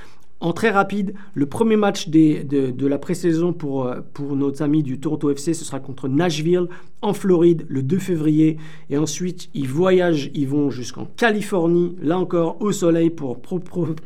En très rapide, le premier match de, la pré-saison pour, euh, pour nos amis du Toronto FC, ce sera contre Nashville en Floride le 2 février. Et ensuite, ils voyagent, ils vont jusqu'en Californie, là encore au soleil pour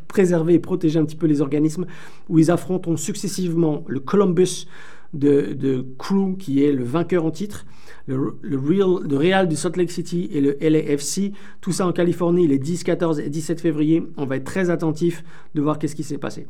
préserver et protéger un petit peu les organismes, où ils affronteront successivement le Columbus de, de Crew, qui est le vainqueur en titre le, Real, du Salt Lake City et le LAFC. Tout ça en Californie les 10, 14 et 17 février. On va être très attentif de voir qu'est-ce qui s'est passé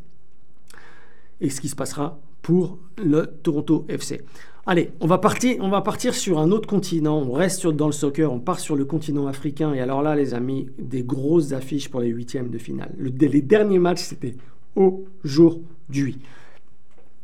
et ce qui se passera pour le Toronto FC. Allez, on va partir, on va partir sur un autre continent. On reste dans le soccer, on part sur le continent africain. Et alors là, les amis, des grosses affiches pour les huitièmes de finale. les derniers matchs, c'était aujourd'hui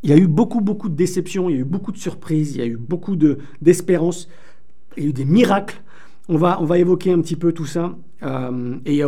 il y a eu beaucoup, beaucoup de déceptions, il y a eu beaucoup de surprises, il y a eu beaucoup d'espérance, il y a eu des miracles. On va, on va évoquer un petit peu tout ça. Euh, et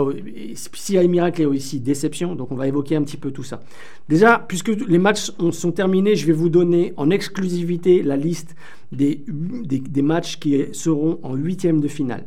s'il y a des miracles, il y a aussi déception. Donc on va évoquer un petit peu tout ça. Déjà, puisque les matchs sont terminés, je vais vous donner en exclusivité la liste des, des, des matchs qui seront en huitième de finale.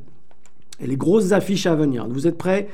Et les grosses affiches à venir. Vous êtes prêts?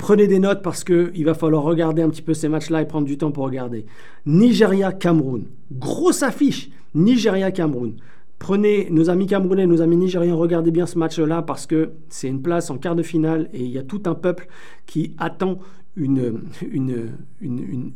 Prenez des notes parce qu'il va falloir regarder un petit peu ces matchs-là et prendre du temps pour regarder. Nigeria-Cameroun. Grosse affiche. Nigeria-Cameroun. Prenez nos amis camerounais, nos amis nigériens, regardez bien ce match-là parce que c'est une place en quart de finale et il y a tout un peuple qui attend une, une, une,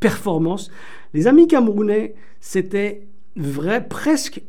performance. Les amis camerounais, c'était vrai, presque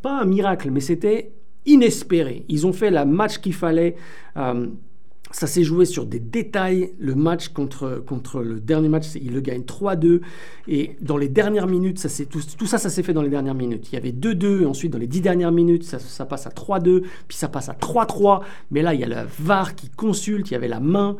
pas un miracle, mais c'était inespéré. Ils ont fait la match qu'il fallait. Euh, ça s'est joué sur des détails. Le match contre, contre le dernier match, il le gagne 3-2. Et dans les dernières minutes, ça tout, tout ça, ça s'est fait dans les dernières minutes. Il y avait 2-2. Ensuite, dans les 10 dernières minutes, ça, passe à 3-2. Puis ça passe à 3-3. Mais là, il y a le VAR qui consulte. Il y avait la main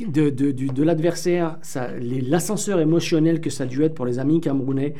de, de, de l'adversaire. L'ascenseur émotionnel que ça a dû être pour les amis camerounais.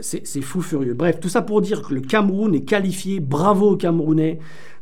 C'est fou furieux. Bref, tout ça pour dire que le Cameroun est qualifié. Bravo aux Camerounais.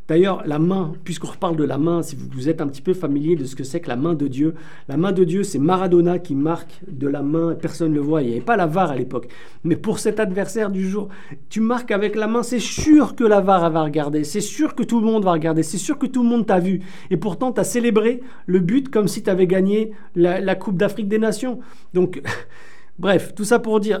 D'ailleurs, la main, puisqu'on reparle de la main, si vous êtes un petit peu familier de ce que c'est que la main de Dieu, la main de Dieu, c'est Maradona qui marque de la main, personne ne le voit, il n'y avait pas la VAR à l'époque. Mais pour cet adversaire du jour, tu marques avec la main, c'est sûr que la VAR va regarder, c'est sûr que tout le monde va regarder, c'est sûr que tout le monde t'a vu. Et pourtant, tu as célébré le but comme si tu avais gagné la, Coupe d'Afrique des Nations. Donc, bref, tout ça pour dire,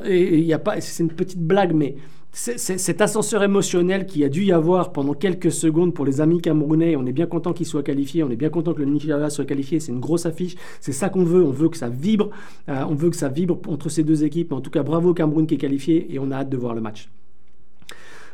et il y a pas, c'est une petite blague, mais cet ascenseur émotionnel qui a dû y avoir pendant quelques secondes pour les amis camerounais, on est bien content qu'ils soient qualifiés, on est bien content que le Nigeria soit qualifié, c'est une grosse affiche, c'est ça qu'on veut, on veut que ça vibre, euh, on veut que ça vibre entre ces deux équipes, en tout cas bravo Cameroun qui est qualifié et on a hâte de voir le match.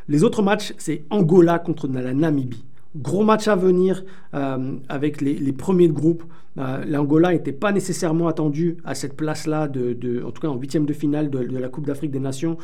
Les autres matchs, c'est Angola contre la Namibie. Gros match à venir euh, avec les, premiers de groupe. Euh, L'Angola n'était pas nécessairement attendu à cette place-là, de, en tout cas en huitième de finale de, la Coupe d'Afrique des Nations.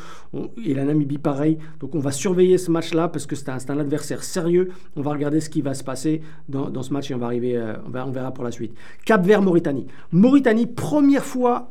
et la Namibie, pareil. Donc on va surveiller ce match-là parce que c'est un, adversaire sérieux. On va regarder ce qui va se passer dans, ce match et on va arriver, euh, on, verra pour la suite. Cap Vert, Mauritanie. Mauritanie, première fois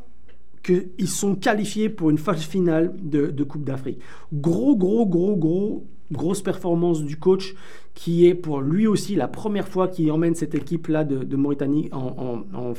qu'ils sont qualifiés pour une phase finale de, de Coupe d'Afrique. Gros, gros, gros, gros grosse performance du coach qui est pour lui aussi la première fois qu'il emmène cette équipe-là de, Mauritanie en, en,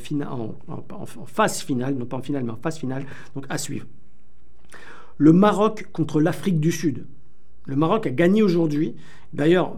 phase finale, non pas en finale, mais en phase finale, donc à suivre. Le Maroc contre l'Afrique du Sud. Le Maroc a gagné aujourd'hui. D'ailleurs,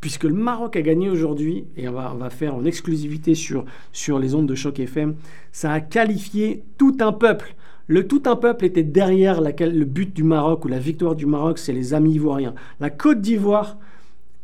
puisque le Maroc a gagné aujourd'hui, et on va, faire en exclusivité sur, sur les ondes de choc FM, ça a qualifié tout un peuple. Le tout un peuple était derrière le but du Maroc ou la victoire du Maroc, c'est les amis ivoiriens. La Côte d'Ivoire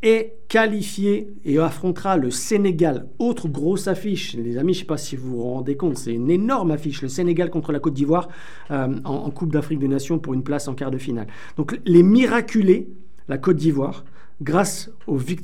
est qualifiée et affrontera le Sénégal. Autre grosse affiche, les amis, je ne sais pas si vous vous rendez compte, c'est une énorme affiche, le Sénégal contre la Côte d'Ivoire euh, en, Coupe d'Afrique des Nations pour une place en quart de finale. Donc les miraculés, la Côte d'Ivoire, grâce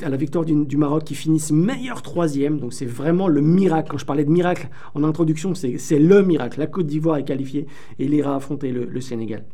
à la victoire du, Maroc qui finissent meilleur troisième. Donc c'est vraiment le miracle. Quand je parlais de miracle en introduction, c'est le miracle. La Côte d'Ivoire est qualifiée et il ira affronter le, Sénégal.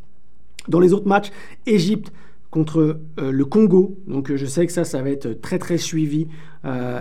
Dans les autres matchs, Égypte contre euh, le Congo. Donc je sais que ça, ça va être très très suivi. Euh,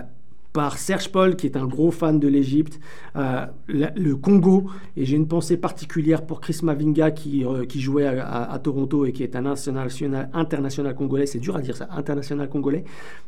par Serge Paul, qui est un gros fan de l'Égypte, euh, le Congo, et j'ai une pensée particulière pour Chris Mavinga qui, euh, jouait à, Toronto et qui est un international, international congolais, c'est dur à dire ça, international congolais.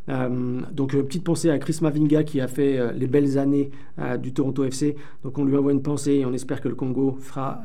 Euh, donc petite pensée à Chris Mavinga qui a fait les belles années du Toronto FC. Donc on lui envoie une pensée et on espère que le Congo fera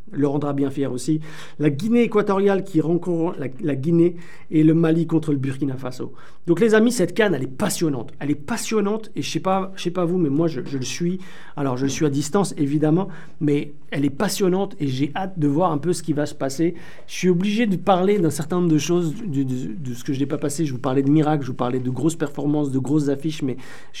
le rendra bien fier aussi. La Guinée équatoriale qui rencontre la, Guinée et le Mali contre le Burkina Faso. Donc les amis, cette canne, elle est passionnante. Elle est passionnante et je sais sais pas vous, mais moi je, le suis. Alors je le suis à distance évidemment, mais elle est passionnante et j'ai hâte de voir un peu ce qui va se passer. Je suis obligé de parler d'un certain nombre de choses, de, de ce que je n'ai pas passé. Je vous parlais de miracles, je vous parlais de grosses performances, de grosses affiches, mais je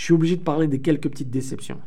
suis obligé de parler des quelques petites déceptions.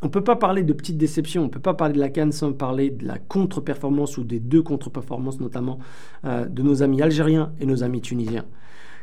On ne peut pas parler de petites déceptions, on ne peut pas parler de la Cannes sans parler de la contre-performance ou des deux contre-performances notamment euh, de nos amis algériens et nos amis tunisiens.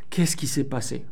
Qu'est-ce qui s'est passé?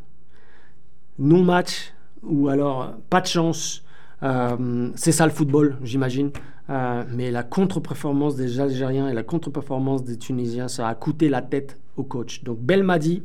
Non-match ou alors pas de chance, euh, c'est ça le football, j'imagine. Euh, mais la contre-performance des Algériens et la contre-performance des Tunisiens, ça a coûté la tête au coach. Donc Belmadi,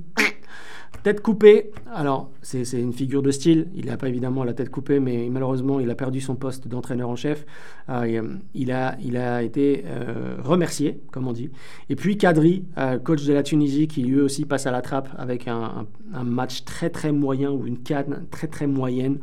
Tête coupée, alors c'est une figure de style, il n'a pas évidemment la tête coupée, mais malheureusement il a perdu son poste d'entraîneur en chef. Euh, il, a, il a été euh, remercié, comme on dit. Et puis Kadri, euh, coach de la Tunisie, qui lui aussi passe à la trappe avec un, match très très moyen ou une canne très très moyenne.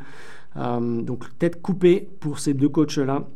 donc tête coupée pour ces deux coachs-là.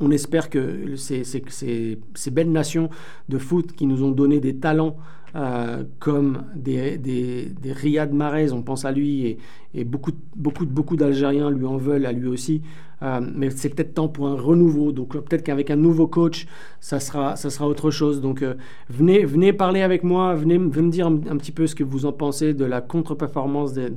On espère que ces, belles nations de foot qui nous ont donné des talents euh, comme des, des, des, Riyad Mahrez, on pense à lui, et, beaucoup, beaucoup, beaucoup d'Algériens lui en veulent à lui aussi. Euh, mais c'est peut-être temps pour un renouveau. Donc peut-être qu'avec un nouveau coach, ça sera, ça sera autre chose. Donc euh, venez, venez parler avec moi, venez, venez me dire un, petit peu ce que vous en pensez de la contre-performance de,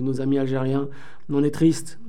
nos amis algériens. On est triste,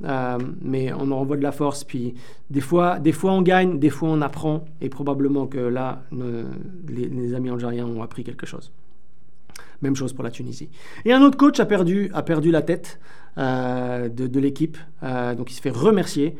mais on en envoie de la force. Puis des fois, des fois on gagne, des fois on apprend. Et probablement que là, les amis algériens ont appris quelque chose. Même chose pour la Tunisie. Et un autre coach a perdu, la tête euh, de, l'équipe, euh, donc il se fait remercier.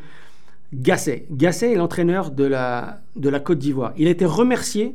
Gasset. Gasset est l'entraîneur de la Côte d'Ivoire. Il a été remercié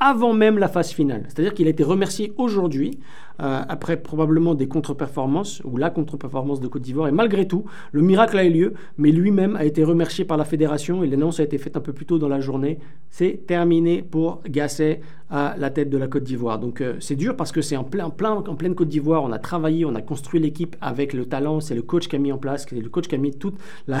avant même la phase finale. C'est-à-dire qu'il a été remercié aujourd'hui euh, après probablement des contre-performances, ou la contre-performance de Côte d'Ivoire. Et malgré tout, le miracle a eu lieu, mais lui-même a été remercié par la fédération et l'annonce a été faite un peu plus tôt dans la journée. C'est terminé pour Gasset à la tête de la Côte d'Ivoire. Donc euh, c'est dur parce que c'est en, plein, plein, en pleine Côte d'Ivoire. On a travaillé, on a construit l'équipe avec le talent. C'est le coach qui a mis en place, c'est le coach qui a mis toute la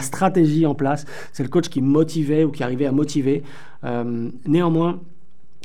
stratégie en place. C'est le coach qui motivait ou qui arrivait à motiver. Euh, néanmoins,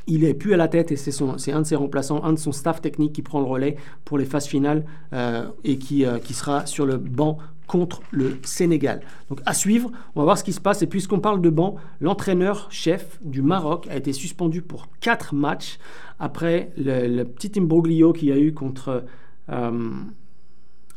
il est plus à la tête et c'est un de ses remplaçants, un de son staff technique qui prend le relais pour les phases finales euh, et qui, euh, qui sera sur le banc contre le Sénégal. Donc à suivre, on va voir ce qui se passe. Et puisqu'on parle de banc, l'entraîneur-chef du Maroc a été suspendu pour quatre matchs après le, petit imbroglio qu'il y a eu contre... Euh,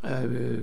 euh,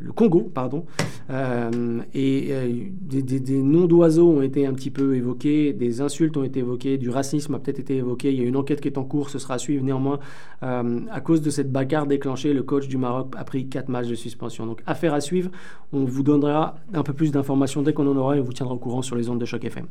le Congo, pardon, euh, et euh, des, noms d'oiseaux ont été un petit peu évoqués, des insultes ont été évoquées, du racisme a peut-être été évoqué. Il y a une enquête qui est en cours, ce sera à suivre néanmoins. à cause de cette bagarre déclenchée, le coach du Maroc a pris quatre matchs de suspension. Donc affaire à suivre. On vous donnera un peu plus d'informations dès qu'on en aura et on vous tiendra au courant sur les ondes de choc FM.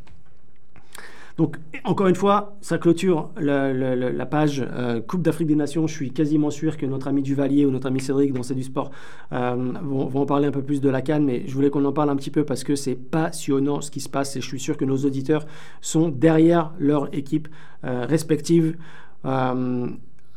Donc, encore une fois, ça clôture la, page euh, Coupe d'Afrique des Nations. Je suis quasiment sûr que notre ami Duvalier ou notre ami Cédric dans C'est du sport euh, vont, en parler un peu plus de la Cannes, mais je voulais qu'on en parle un petit peu parce que c'est passionnant ce qui se passe et je suis sûr que nos auditeurs sont derrière leur équipe euh, respective.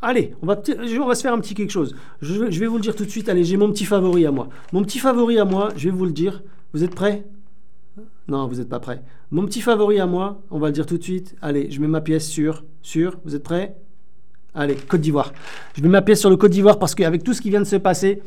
Allez, on va, se faire un petit quelque chose. Je vais vous le dire tout de suite. Allez, j'ai mon petit favori à moi. Mon petit favori à moi, je vais vous le dire. Vous êtes prêts? Non, vous n'êtes pas prêts. Mon petit favori à moi, on va le dire tout de suite. Allez, je mets ma pièce sur. Sur, vous êtes prêts? Allez, Côte d'Ivoire. Je mets ma pièce sur le Côte d'Ivoire parce qu'avec tout ce qui vient de se passer,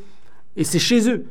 et c'est chez eux,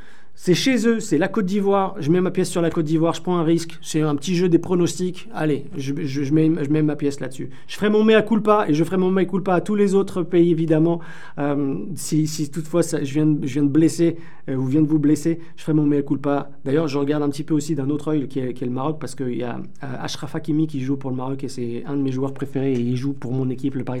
c'est chez eux, c'est la Côte d'Ivoire. Je mets ma pièce sur la Côte d'Ivoire, je prends un risque. C'est un petit jeu des pronostics. Allez, je, mets, ma pièce là-dessus. Je ferai mon mea culpa et je ferai mon mea culpa à tous les autres pays, évidemment. Euh, si, toutefois je, viens, je viens de blesser euh, ou viens de vous blesser, je ferai mon mea culpa. D'ailleurs, je regarde un petit peu aussi d'un autre œil qui est, le Maroc parce qu'il y a euh, Ashraf Hakimi qui joue pour le Maroc et c'est un de mes joueurs préférés et il joue pour mon équipe, le Paris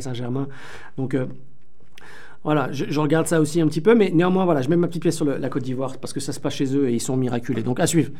Saint-Germain. Donc, voilà, je, regarde ça aussi un petit peu, mais néanmoins, voilà, je mets ma petite pièce sur la Côte d'Ivoire parce que ça se passe chez eux et ils sont miraculés. Donc à suivre.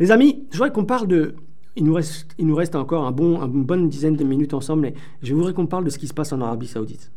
Les amis, je voudrais qu'on parle de. Il nous, reste, il nous reste encore un bon, une bonne dizaine de minutes ensemble, et je voudrais qu'on parle de ce qui se passe en Arabie Saoudite.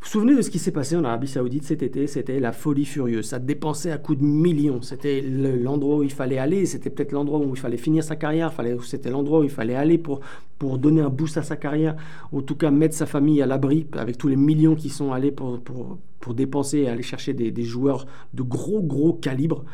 Vous vous souvenez de ce qui s'est passé en Arabie Saoudite cet été? C'était la folie furieuse. Ça dépensait à coups de millions. C'était l'endroit où il fallait aller. C'était peut-être l'endroit où il fallait finir sa carrière. C'était l'endroit où il fallait aller pour, pour donner un boost à sa carrière. En tout cas, mettre sa famille à l'abri avec tous les millions qui sont allés pour, pour, pour dépenser et aller chercher des, des joueurs de gros, gros calibre.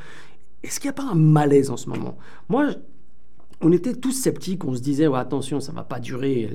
Est-ce qu'il n'y a pas un malaise en ce moment? Moi, on était tous sceptiques, on se disait ouais, attention, ça va pas durer.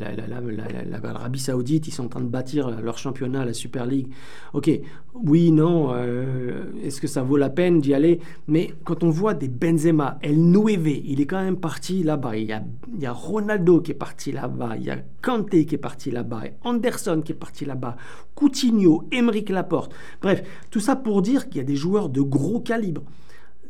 L'Arabie Saoudite, ils sont en train de bâtir leur championnat, la Super League. Ok, oui, non, euh, est-ce que ça vaut la peine d'y aller? Mais quand on voit des Benzema, El Nueve, il est quand même parti là-bas. Il, y a, Ronaldo qui est parti là-bas, il y a Kanté qui est parti là-bas, Anderson qui est parti là-bas, Coutinho, Emeric Laporte. Bref, tout ça pour dire qu'il y a des joueurs de gros calibre.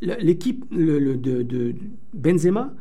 L'équipe de Benzema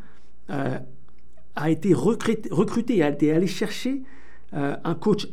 euh, a été recruté, a été allé chercher euh, un coach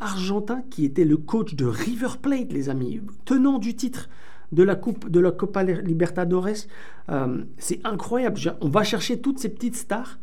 argentin qui était le coach de River Plate, les amis, tenant du titre de la Coupe de la Copa Libertadores. Euh, c'est incroyable. On va chercher toutes ces petites stars,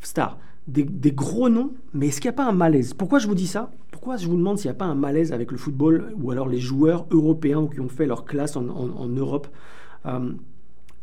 stars, des, gros noms, mais est-ce qu'il n'y a pas un malaise? Pourquoi je vous dis ça? Pourquoi je vous demande s'il n'y a pas un malaise avec le football ou alors les joueurs européens qui ont fait leur classe en, Europe?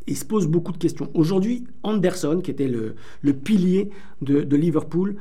Il se pose beaucoup de questions. Aujourd'hui, Anderson, qui était le, pilier de, Liverpool,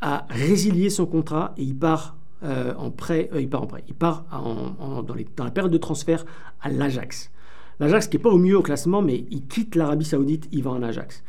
a résilié son contrat et il part euh, en prêt. Euh, il part en prêt. Il part dans, la période de transfert à l'Ajax. L'Ajax qui n'est pas au mieux au classement, mais il quitte l'Arabie Saoudite, il va en Ajax.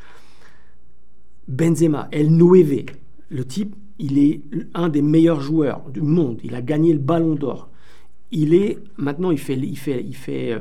Benzema, El Nueve, le type, il est un des meilleurs joueurs du monde. Il a gagné le Ballon d'Or. Il est maintenant, il fait, il fait, il fait, euh,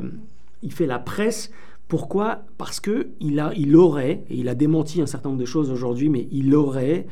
il fait la presse pourquoi? Parce que il, aurait, et il a démenti un certain nombre de choses aujourd'hui, mais il aurait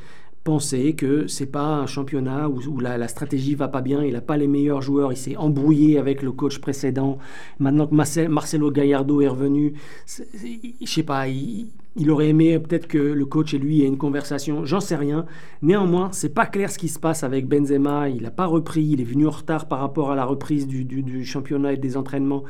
pensé que c'est pas un championnat où, la, la, stratégie va pas bien, il n'a pas les meilleurs joueurs, il s'est embrouillé avec le coach précédent. Maintenant que Marcelo Gallardo est revenu, je sais pas, il, il aurait aimé peut-être que le coach et lui aient une conversation, j'en sais rien. Néanmoins, c'est pas clair ce qui se passe avec Benzema. Il n'a pas repris, il est venu en retard par rapport à la reprise du, championnat et des entraînements.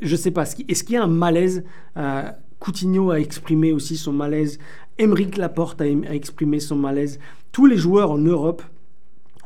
Je sais pas. Est-ce qu'il y a un malaise euh, Coutinho a exprimé aussi son malaise. Emeric Laporte a, exprimé son malaise. Tous les joueurs en Europe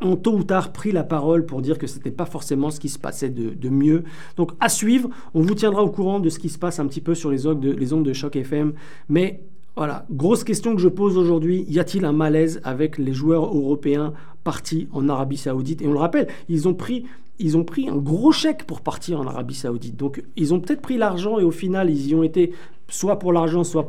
ont tôt ou tard pris la parole pour dire que ce n'était pas forcément ce qui se passait de, mieux. Donc à suivre, on vous tiendra au courant de ce qui se passe un petit peu sur les ondes de, les ondes de choc FM. Mais voilà, grosse question que je pose aujourd'hui, y a-t-il un malaise avec les joueurs européens partis en Arabie Saoudite? Et on le rappelle, ils ont pris ils ont pris un gros chèque pour partir en Arabie Saoudite. Donc, ils ont peut-être pris l'argent et au final, ils y ont été soit pour l'argent, soit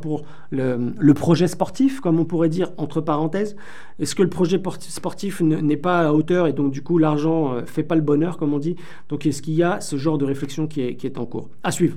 pour le, projet sportif, comme on pourrait dire, entre parenthèses. Est-ce que le projet sportif n'est pas à hauteur et donc, du coup, l'argent ne euh, fait pas le bonheur, comme on dit? Donc, est-ce qu'il y a ce genre de réflexion qui est, en cours? À suivre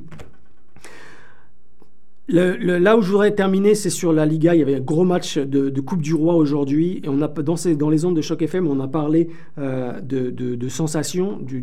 là où je voudrais terminer, c'est sur la Liga. Il y avait un gros match de, Coupe du Roi aujourd'hui. Et on a, dans, dans, les ondes de Choc FM, on a parlé euh, de, sensations du,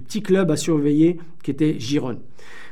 petit club à surveiller qui était Giron.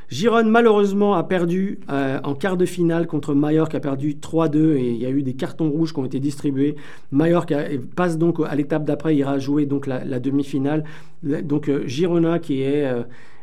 Giron, malheureusement, a perdu euh, en quart de finale contre Mallorca, a perdu 3-2 et il y a eu des cartons rouges qui ont été distribués. Mallorca passe donc à l'étape d'après, ira jouer donc la, demi-finale. Donc euh, Girona qui est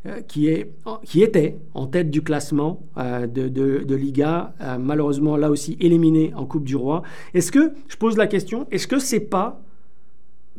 euh, qui, est, qui était en tête du classement euh, de, Liga, euh, malheureusement là aussi éliminé en Coupe du Roi. Est-ce que, je pose la question, est-ce que c'est pas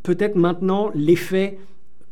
peut-être maintenant l'effet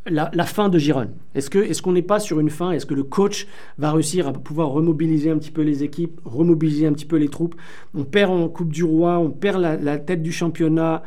la, fin de Giron. Est-ce qu'on est n'est pas sur une fin? Est-ce que le coach va réussir à pouvoir remobiliser un petit peu les équipes, remobiliser un petit peu les troupes? On perd en Coupe du Roi, on perd la tête du championnat,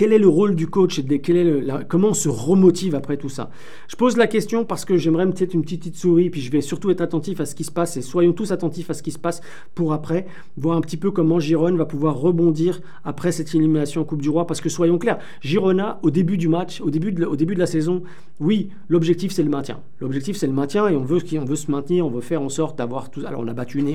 quel est le rôle du coach et est comment on se remotive après tout ça? Je pose la question parce que j'aimerais peut-être une petite, souris, puis je vais surtout être attentif à ce qui se passe et soyons tous attentifs à ce qui se passe pour après voir un petit peu comment Giron va pouvoir rebondir après cette élimination en Coupe du Roi. Parce que soyons clairs, Girona, au début du match, au début de, au début de la saison, oui, l'objectif c'est le maintien. L'objectif c'est le maintien et on veut, on veut se maintenir, on veut faire en sorte d'avoir tout. Alors on a battu une,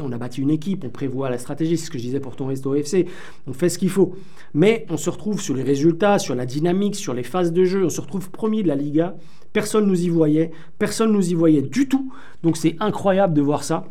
on a battu une équipe, on prévoit la stratégie, c'est ce que je disais pour ton Resto FC, on fait ce qu'il faut. Mais on se retrouve sur les résultats sur la dynamique, sur les phases de jeu. On se retrouve premier de la Liga. Personne nous y voyait. Personne nous y voyait du tout. Donc c'est incroyable de voir ça.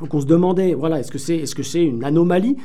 Donc on se demandait, voilà, est-ce que c'est est -ce c'est une anomalie?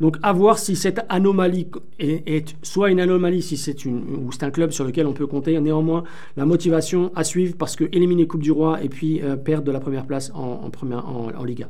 Donc à voir si cette anomalie est, soit une anomalie, si c'est une ou c'est un club sur lequel on peut compter. Néanmoins, la motivation à suivre parce que éliminer Coupe du Roi et puis euh, perdre de la première place en, première, en, en, Liga.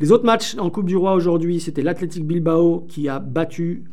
Les autres matchs en Coupe du Roi aujourd'hui, c'était l'Athletic Bilbao qui a battu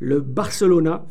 le Barcelona.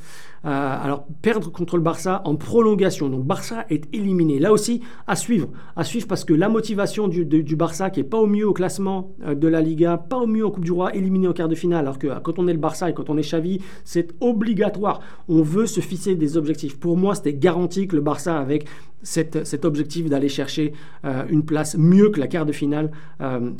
Euh, alors, perdre contre le Barça en prolongation. Donc, Barça est éliminé. Là aussi, à suivre. À suivre parce que la motivation du, Barça, qui est pas au mieux au classement euh, de la Liga, pas au mieux en Coupe du Roi, éliminé en quart de finale. Alors que quand on est le Barça et quand on est Xavi, c'est obligatoire. On veut se fixer des objectifs. Pour moi, c'était garanti que le Barça, avec cet objectif d'aller chercher euh, une place mieux que la quart de finale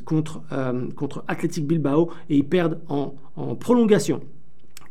contre, contre Athletic Bilbao, et ils perdent en prolongation.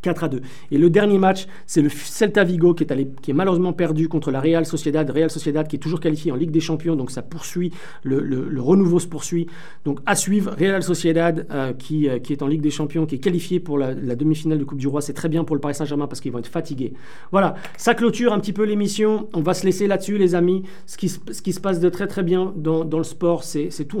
4 à 2. Et le dernier match, c'est le Celta Vigo qui est, allé, qui est malheureusement perdu contre la Real Sociedad. Real Sociedad qui est toujours qualifié en Ligue des Champions, donc ça poursuit, le, renouveau se poursuit. Donc à suivre, Real Sociedad euh, qui, euh, qui est en Ligue des Champions, qui est qualifié pour la, demi-finale de Coupe du Roi. C'est très bien pour le Paris Saint-Germain parce qu'ils vont être fatigués. Voilà, ça clôture un petit peu l'émission. On va se laisser là-dessus, les amis. Ce qui, ce qui se passe de très très bien dans, dans le sport, c'est tout. On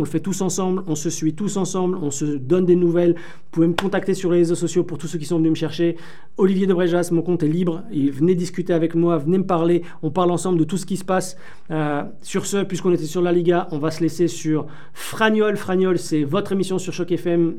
le fait tous ensemble, on se suit tous ensemble, on se donne des nouvelles. Vous pouvez me contacter sur les réseaux sociaux pour tous ceux qui sont venus me chercher. Olivier de Bréjas, mon compte est libre. Il venez discuter avec moi, venez me parler. On parle ensemble de tout ce qui se passe. Euh, sur ce, puisqu'on était sur la Liga, on va se laisser sur Fragnol. Fragnol, c'est votre émission sur Choc FM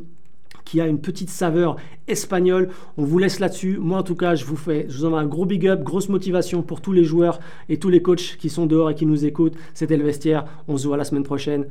qui a une petite saveur espagnole. On vous laisse là-dessus. Moi, en tout cas, je vous fais, je vous envoie un gros big up, grosse motivation pour tous les joueurs et tous les coachs qui sont dehors et qui nous écoutent. C'était le vestiaire. On se voit la semaine prochaine.